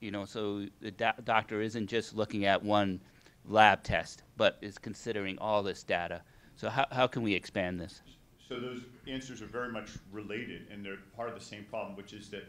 you know, so the doc- doctor isn't just looking at one lab test, but is considering all this data? So how, how can we expand this? So those answers are very much related, and they're part of the same problem, which is that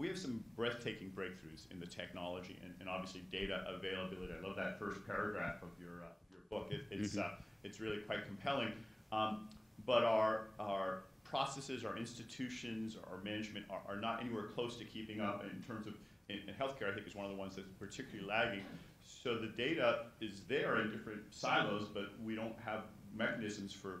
we have some breathtaking breakthroughs in the technology and, and obviously data availability. I love that first paragraph of your, uh, your book. It, it's, uh, it's really quite compelling. Um, but our, our processes, our institutions, our management are, are not anywhere close to keeping up in terms of, in, in healthcare, I think is one of the ones that's particularly lagging. So the data is there in different silos, but we don't have mechanisms for,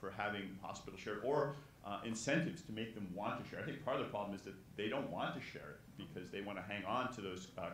for having hospital share or uh, incentives to make them want to share. I think part of the problem is that they don't want to share it because they want to hang on to those uh,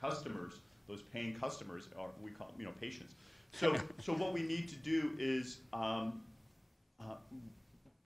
customers, those paying customers, or we call you know patients. So, so what we need to do is um, uh,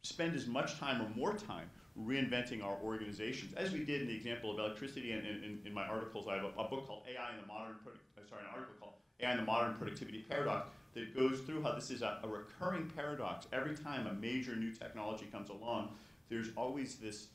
spend as much time or more time reinventing our organizations, as we did in the example of electricity. And in, in, my articles, I have a, a, book called AI in the Modern, Product, uh, sorry, an article called AI in the Modern Productivity Paradox that goes through how this is a, a recurring paradox. Every time a major new technology comes along, there's always this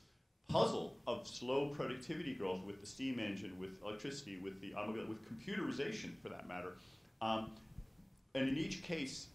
puzzle of slow productivity growth with the steam engine, with electricity, with the automobile, with computerization for that matter. Um, and in each case,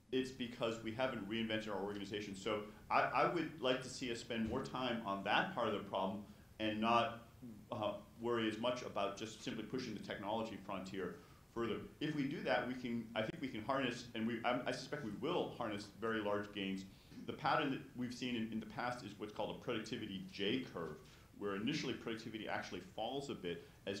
it's because we haven't reinvented our organization. So I, I, would like to see us spend more time on that part of the problem and not uh, worry as much about just simply pushing the technology frontier further. If we do that, we can. I think we can harness, and we. I, I suspect we will harness very large gains. The pattern that we've seen in, in the past is what's called a productivity J curve, where initially productivity actually falls a bit as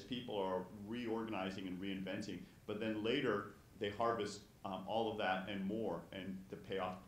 people are reorganizing and reinventing, but then later they harvest um, all of that and more, and the payoff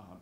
um,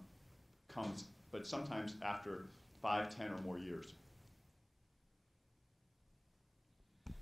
comes, but sometimes after five, ten, or more years.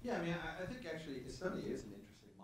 Yeah, I mean, I, I think actually Estonia is an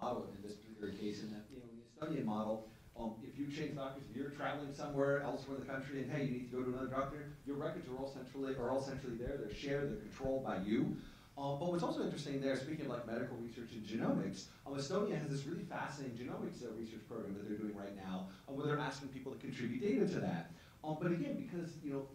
model in this particular case, in that you know the Estonian model. Um, if you change doctors, if you're traveling somewhere elsewhere in the country, and hey, you need to go to another doctor, your records are all centrally are all centrally there. They're shared. They're controlled by you. Um, but what's also interesting there, speaking of like medical research and genomics, um, Estonia has this really fascinating genomics uh, research program that they're doing right now, uh, where they're asking people to contribute data to that. Um, but again, because you know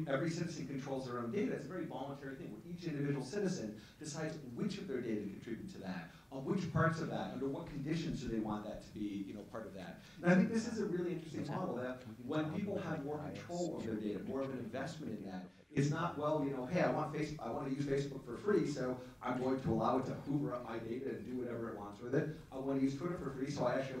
every citizen controls their own data, it's a very voluntary thing where each individual citizen decides which of their data to contribute to that, which parts of that, under what conditions do they want that to be you know part of that. And I think this is a really interesting model that when people have more control of their data, more of an investment in that, it's not, well, you know, hey, I want Facebook, I want to use Facebook for free, so I'm going to allow it to hoover up my data and do whatever it wants with it. I want to use Twitter for free, so I actually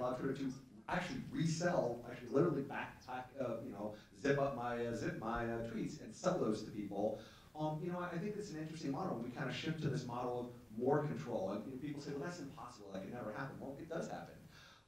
allow Twitter to actually resell, actually literally back, back uh, you know, zip up my, uh, zip my uh, tweets and sell those to people. Um, you know, I think it's an interesting model. We kind of shift to this model of more control. And people say, well, that's impossible. That can never happen. Well, it does happen.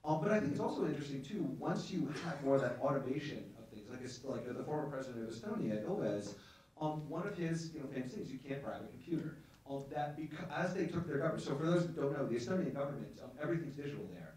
Um, but I think it's also interesting too. Once you have more of that automation of things, like like the former president of Estonia, Ilves, um, one of his you know, famous things, you can't bribe a computer. Um, that because, as they took their government, so for those who don't know, the Estonian government, um, everything's digital there.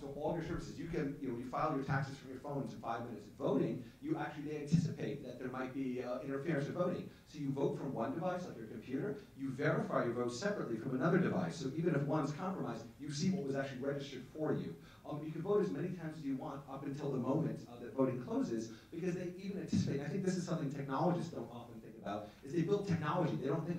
So all your services, you can, you know, you file your taxes from your phones in five minutes. Of voting, you actually, they anticipate that there might be uh, interference with voting. So you vote from one device, like your computer, you verify your vote separately from another device. So even if one's compromised, you see what was actually registered for you. Um, you can vote as many times as you want up until the moment uh, that voting closes, because they even anticipate, I think this is something technologists don't often think about, is they build technology, they don't think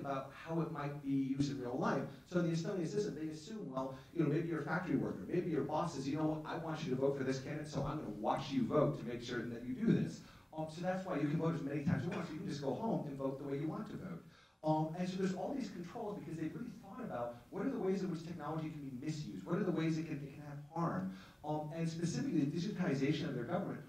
about how it might be used in real life. So in the Estonian system, they assume, well, you know, maybe you're a factory worker, maybe your boss says, you know I want you to vote for this candidate, so I'm gonna watch you vote to make sure that you do this. Um, so that's why you can vote as many times as you want, so you can just go home and vote the way you want to vote. Um, and so there's all these controls because they've really thought about what are the ways in which technology can be misused, what are the ways it can, it harm. Um, and specifically, the digitization of their government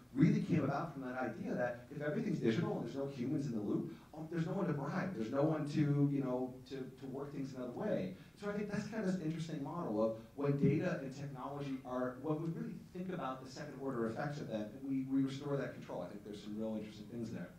really came about from that idea that if everything's digital and there's no humans in the loop, um, there's no one to bribe, there's no one to, you know, to, to work things another way. So I think that's kind of an interesting model of when data and technology are, when we really think about the second order effects of that, we, we restore that control. I think there's some real interesting things there.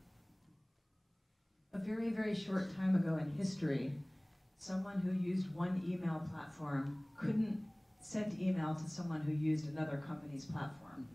A very, very short time ago in history, someone who used one email platform couldn't send email to someone who used another company's platform.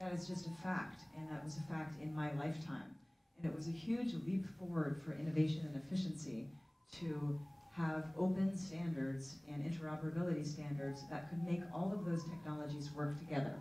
That is just a fact, and that was a fact in my lifetime. And it was a huge leap forward for innovation and efficiency to have open standards and interoperability standards that could make all of those technologies work together.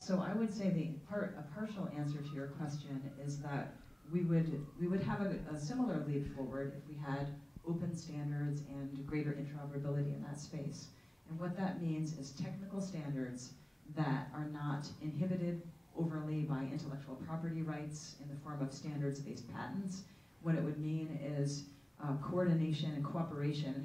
So I would say the part, a partial answer to your question is that we would, we would have a, a similar leap forward if we had open standards and greater interoperability in that space. And what that means is technical standards that are not inhibited overly by intellectual property rights in the form of standards-based patents. What it would mean is uh, coordination and cooperation and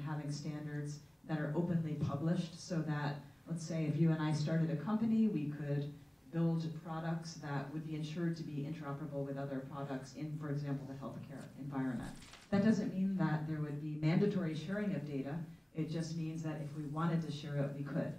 having standards that are openly published so that, let's say, if you and I started a company, we could build products that would be ensured to be interoperable with other products in, for example, the healthcare environment. That doesn't mean that there would be mandatory sharing of data. It just means that if we wanted to share it, we could.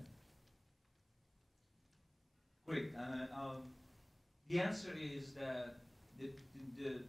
Great. Uh, um, the answer is that the, the, the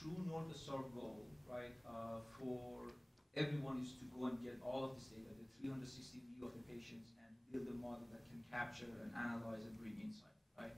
true North Star goal, right, uh, for everyone is to go and get all of this data, the 360 view of the patients, and build a model that can capture and analyze and bring insight, right?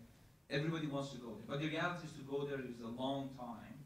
Everybody wants to go there, but the reality is to go there is a long time,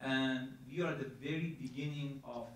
and we are at the very beginning of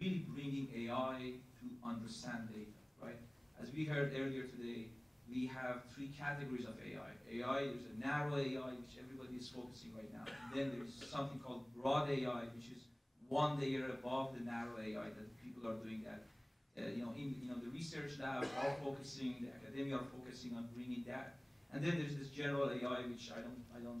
really bringing AI to understand data, right? As we heard earlier today, we have three categories of AI. AI, there's a narrow AI, which everybody is focusing right now. And then there's something called broad AI, which is one layer above the narrow AI that people are doing that. Uh, you know, in you know the research labs are focusing, the academia are focusing on bringing that. And then there's this general AI, which I don't, I don't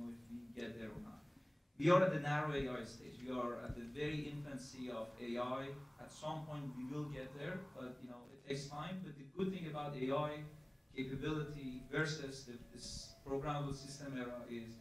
know if we get there or not. We are at the narrow AI stage. We are at the very infancy of AI. At some point, we will get there, but you know, it takes time. But the good thing about AI capability versus the, this programmable system era is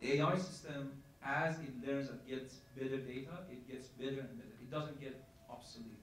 the AI system, as it learns and gets better data, it gets better and better. It doesn't get obsolete.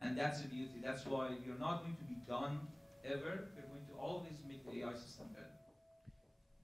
And that's the beauty. That's why we're not going to be done ever. We're going to always make the AI system better.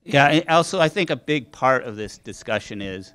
Yeah, also I think a big part of this discussion is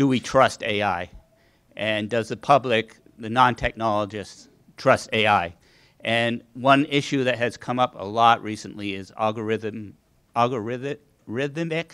do we trust AI? And does the public, the non technologists, trust AI? And one issue that has come up a lot recently is algorithm, algorithmic,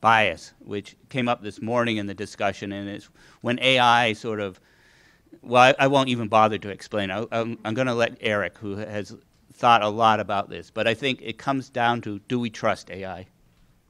bias, which came up this morning in the discussion. And it's when AI sort of, well, I, I won't even bother to explain. I, I'm, I'm going to let Erik, who has thought a lot about this, but I think it comes down to do we trust AI?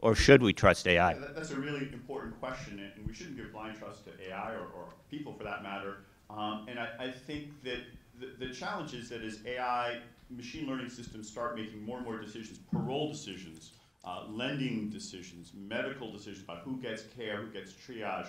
Or should we trust AI? Yeah, that, that's a really important question, and we shouldn't give blind trust to AI or, or people for that matter. Um, and I, I think that the, the challenge is that as AI machine learning systems start making more and more decisions, parole decisions, uh, lending decisions, medical decisions about who gets care, who gets triage,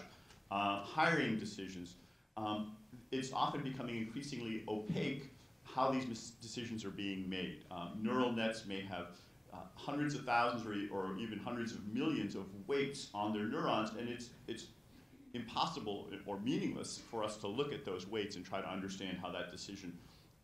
uh, hiring decisions, um, it's often becoming increasingly opaque how these decisions are being made. Um, neural nets may have uh, hundreds of thousands or, or, even hundreds of millions of weights on their neurons, and it's, it's impossible or meaningless for us to look at those weights and try to understand how that decision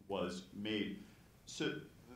was made. So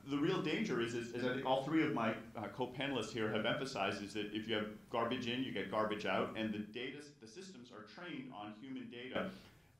the real danger is, is, I think all three of my uh, co-panelists here have emphasized is that if you have garbage in, you get garbage out, and the data, the systems are trained on human data,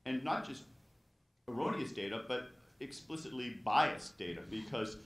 and not just erroneous data, but explicitly biased data, because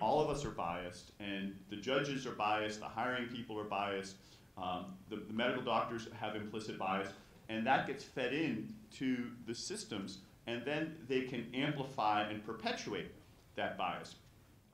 all of us are biased, and the judges are biased, the hiring people are biased, um, the, the medical doctors have implicit bias, and that gets fed in to the systems, and then they can amplify and perpetuate that bias.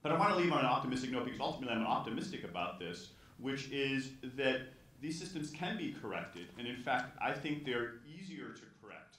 But I want to leave on an optimistic note because ultimately I'm optimistic about this, which is that these systems can be corrected, and in fact, I think they're easier to correct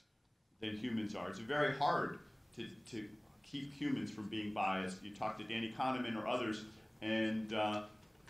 than humans are. It's very hard to, to keep humans from being biased. You talk to Danny Kahneman or others, and uh,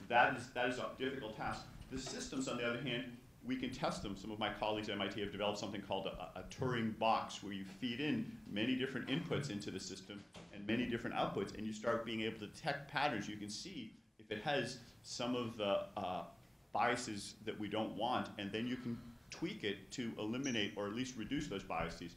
that is that is a difficult task. The systems, on the other hand, we can test them. Some of my colleagues at MIT have developed something called a, a Turing box, where you feed in many different inputs into the system and many different outputs, and you start being able to detect patterns. You can see if it has some of the uh, biases that we don't want, and then you can tweak it to eliminate or at least reduce those biases.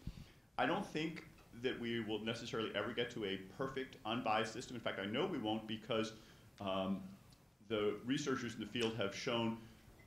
I don't think that we will necessarily ever get to a perfect, unbiased system. In fact, I know we won't because um, the researchers in the field have shown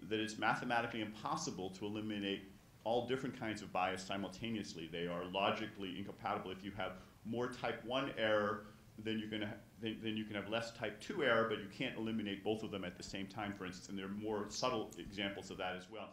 that it's mathematically impossible to eliminate all different kinds of bias simultaneously. They are logically incompatible. If you have more type 1 error, then going to then, then you can have less type 2 error, but you can't eliminate both of them at the same time, for instance, and there are more subtle examples of that as well.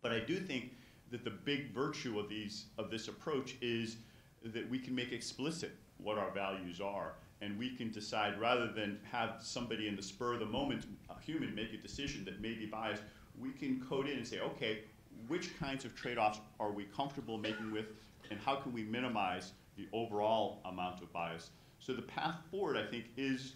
But I do think that the big virtue of these of this approach is that we can make explicit what our values are, and we can decide rather than have somebody in the spur of the moment, a human, make a decision that may be biased. We can code in and say, okay, which kinds of trade-offs are we comfortable making with, and how can we minimize the overall amount of bias? So the path forward, I think, is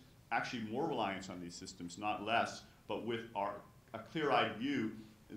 actually more reliance on these systems, not less, but with our a clear-eyed view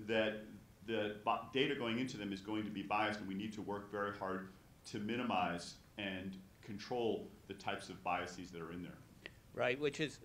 that the data going into them is going to be biased, and we need to work very hard to minimize and control the types of biases that are in there. Right, which is,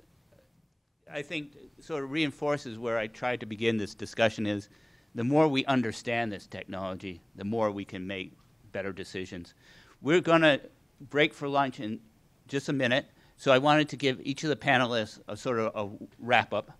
I think, sort of reinforces where I tried to begin this discussion is the more we understand this technology, the more we can make better decisions. We're going to break for lunch in just a minute, so I wanted to give each of the panelists a sort of a wrap up,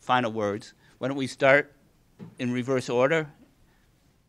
final words. Why don't we start in reverse order?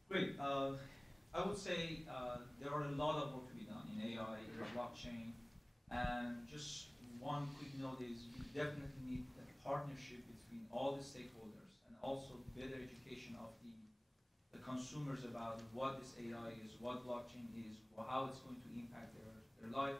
Great. Uh, I would say uh, there are a lot of work to be done in AI, in blockchain, and just one quick note is we definitely need a partnership between all the stakeholders and also better education of the, the consumers about what this AI is, what blockchain is, how it's going to impact their, their life.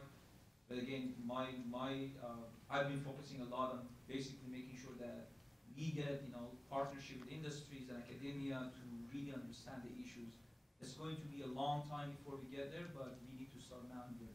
But again, my, my, uh, I've been focusing a lot on basically making sure that we get, you know, partnership with industries and academia to really understand the issues it's going to be a long time before we get there, but we need to start now and we're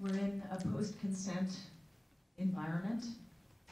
We're in a post-consent environment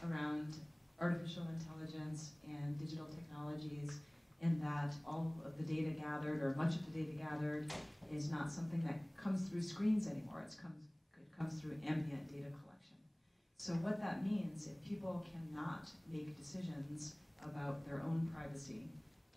around artificial intelligence and digital technologies in that all of the data gathered or much of the data gathered is not something that comes through screens anymore. It's comes, it comes through ambient data collection. So what that means, if people cannot make decisions about their own privacy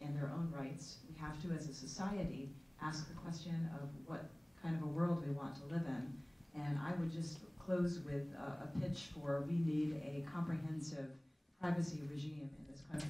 and their own rights, we have to, as a society, ask the question of what kind of a world we want to live in. And I would just close with a, a pitch for we need a comprehensive privacy regime in this country.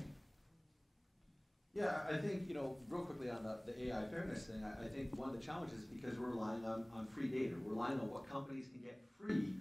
Yeah, I think, you know, real quickly on the, the AI fairness thing, I, I think one of the challenges is because we're relying on, on free data. We're relying on what companies can get free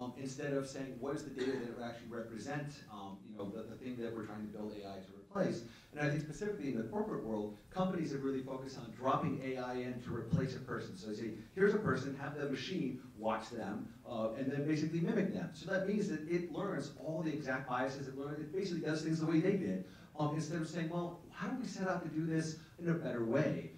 um, instead of saying what is the data that would actually represent, um, you know, the, the thing that we're trying to build AI to replace. And I think specifically in the corporate world, companies have really focused on dropping AI in to replace a person. So they say, here's a person, have the machine watch them, uh, and then basically mimic them. So that means that it learns all the exact biases it learned. It basically does things the way they did. Um, instead of saying, well, how do we set out to do this in a better way?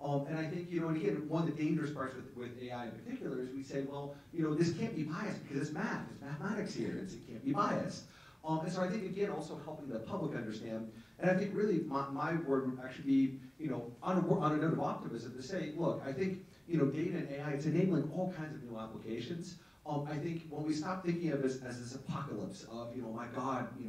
Um, and I think, you know, and again, one of the dangerous parts with, with AI in particular is we say, well, you know, this can't be biased because it's math, it's mathematics here, it's, it can't be biased. Um, and so I think, again, also helping the public understand, and I think really my, my word would actually be, you know, on a, on a note of optimism to say, look, I think, you know, data and AI, it's enabling all kinds of new applications. Um, I think when we stop thinking of this as this apocalypse of, you know, my God, you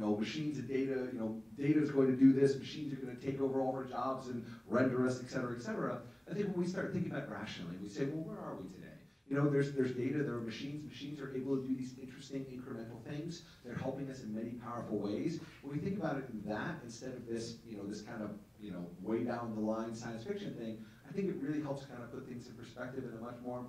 know, machines and data, you know, data is going to do this, machines are going to take over all our jobs and render us, et cetera, et cetera. I think when we start thinking about rationally, we say, well, where are we today? You know, there's, there's data, there are machines. Machines are able to do these interesting incremental things. They're helping us in many powerful ways. When we think about it in that, instead of this, you know, this kind of, you know, way down the line science fiction thing, I think it really helps kind of put things in perspective in a much more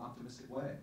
optimistic way.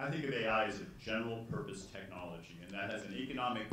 I think of AI as a general purpose technology, and that has an economic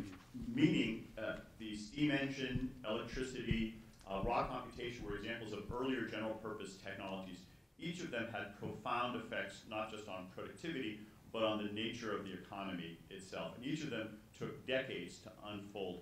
meaning. Uh, the steam engine, electricity, uh, raw computation were examples of earlier general purpose technologies. Each of them had profound effects, not just on productivity, but on the nature of the economy itself. And each of them took decades to unfold.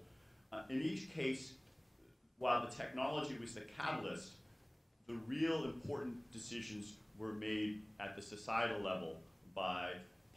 Uh, in each case, while the technology was the catalyst, the real important decisions were made at the societal level by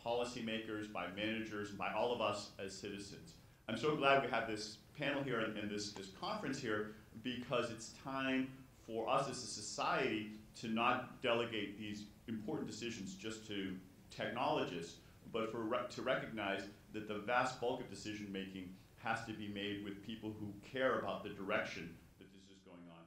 policymakers, by managers, and by all of us as citizens. I'm so glad we have this panel here and, and this, this conference here because it's time for us as a society to not delegate these important decisions just to technologists, but for re- to recognize that the vast bulk of decision making has to be made with people who care about the direction that this is going on.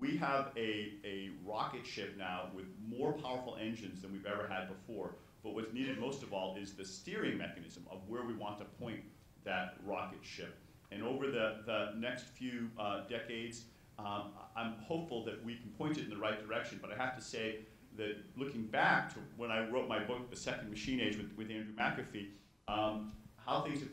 We have a, a rocket ship now with more powerful engines than we've ever had before. But what's needed most of all is the steering mechanism of where we want to point that rocket ship. And over the, the next few uh, decades, um, I'm hopeful that we can point it in the right direction. But I have to say that looking back to when I wrote my book, The Second Machine Age, with, with Andrew McAfee, um, how things have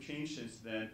changed since then.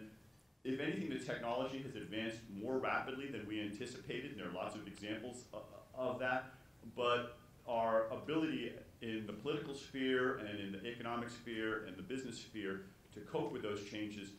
If anything, the technology has advanced more rapidly than we anticipated, and there are lots of examples of, of that. But our ability in the political sphere and in the economic sphere and the business sphere to cope with those changes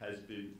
has been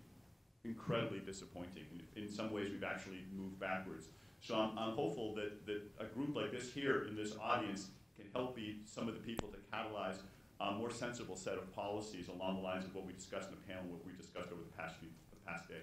incredibly disappointing. In, some ways, we've actually moved backwards. So I'm, I'm hopeful that, that a group like this here in this audience can help be some of the people to catalyze a more sensible set of policies along the lines of what we discussed in the panel, what we discussed over the past few, the past day.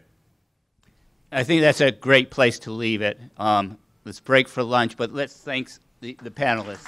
I think that's a great place to leave it. Um, let's break for lunch, but let's thank the, the panelists.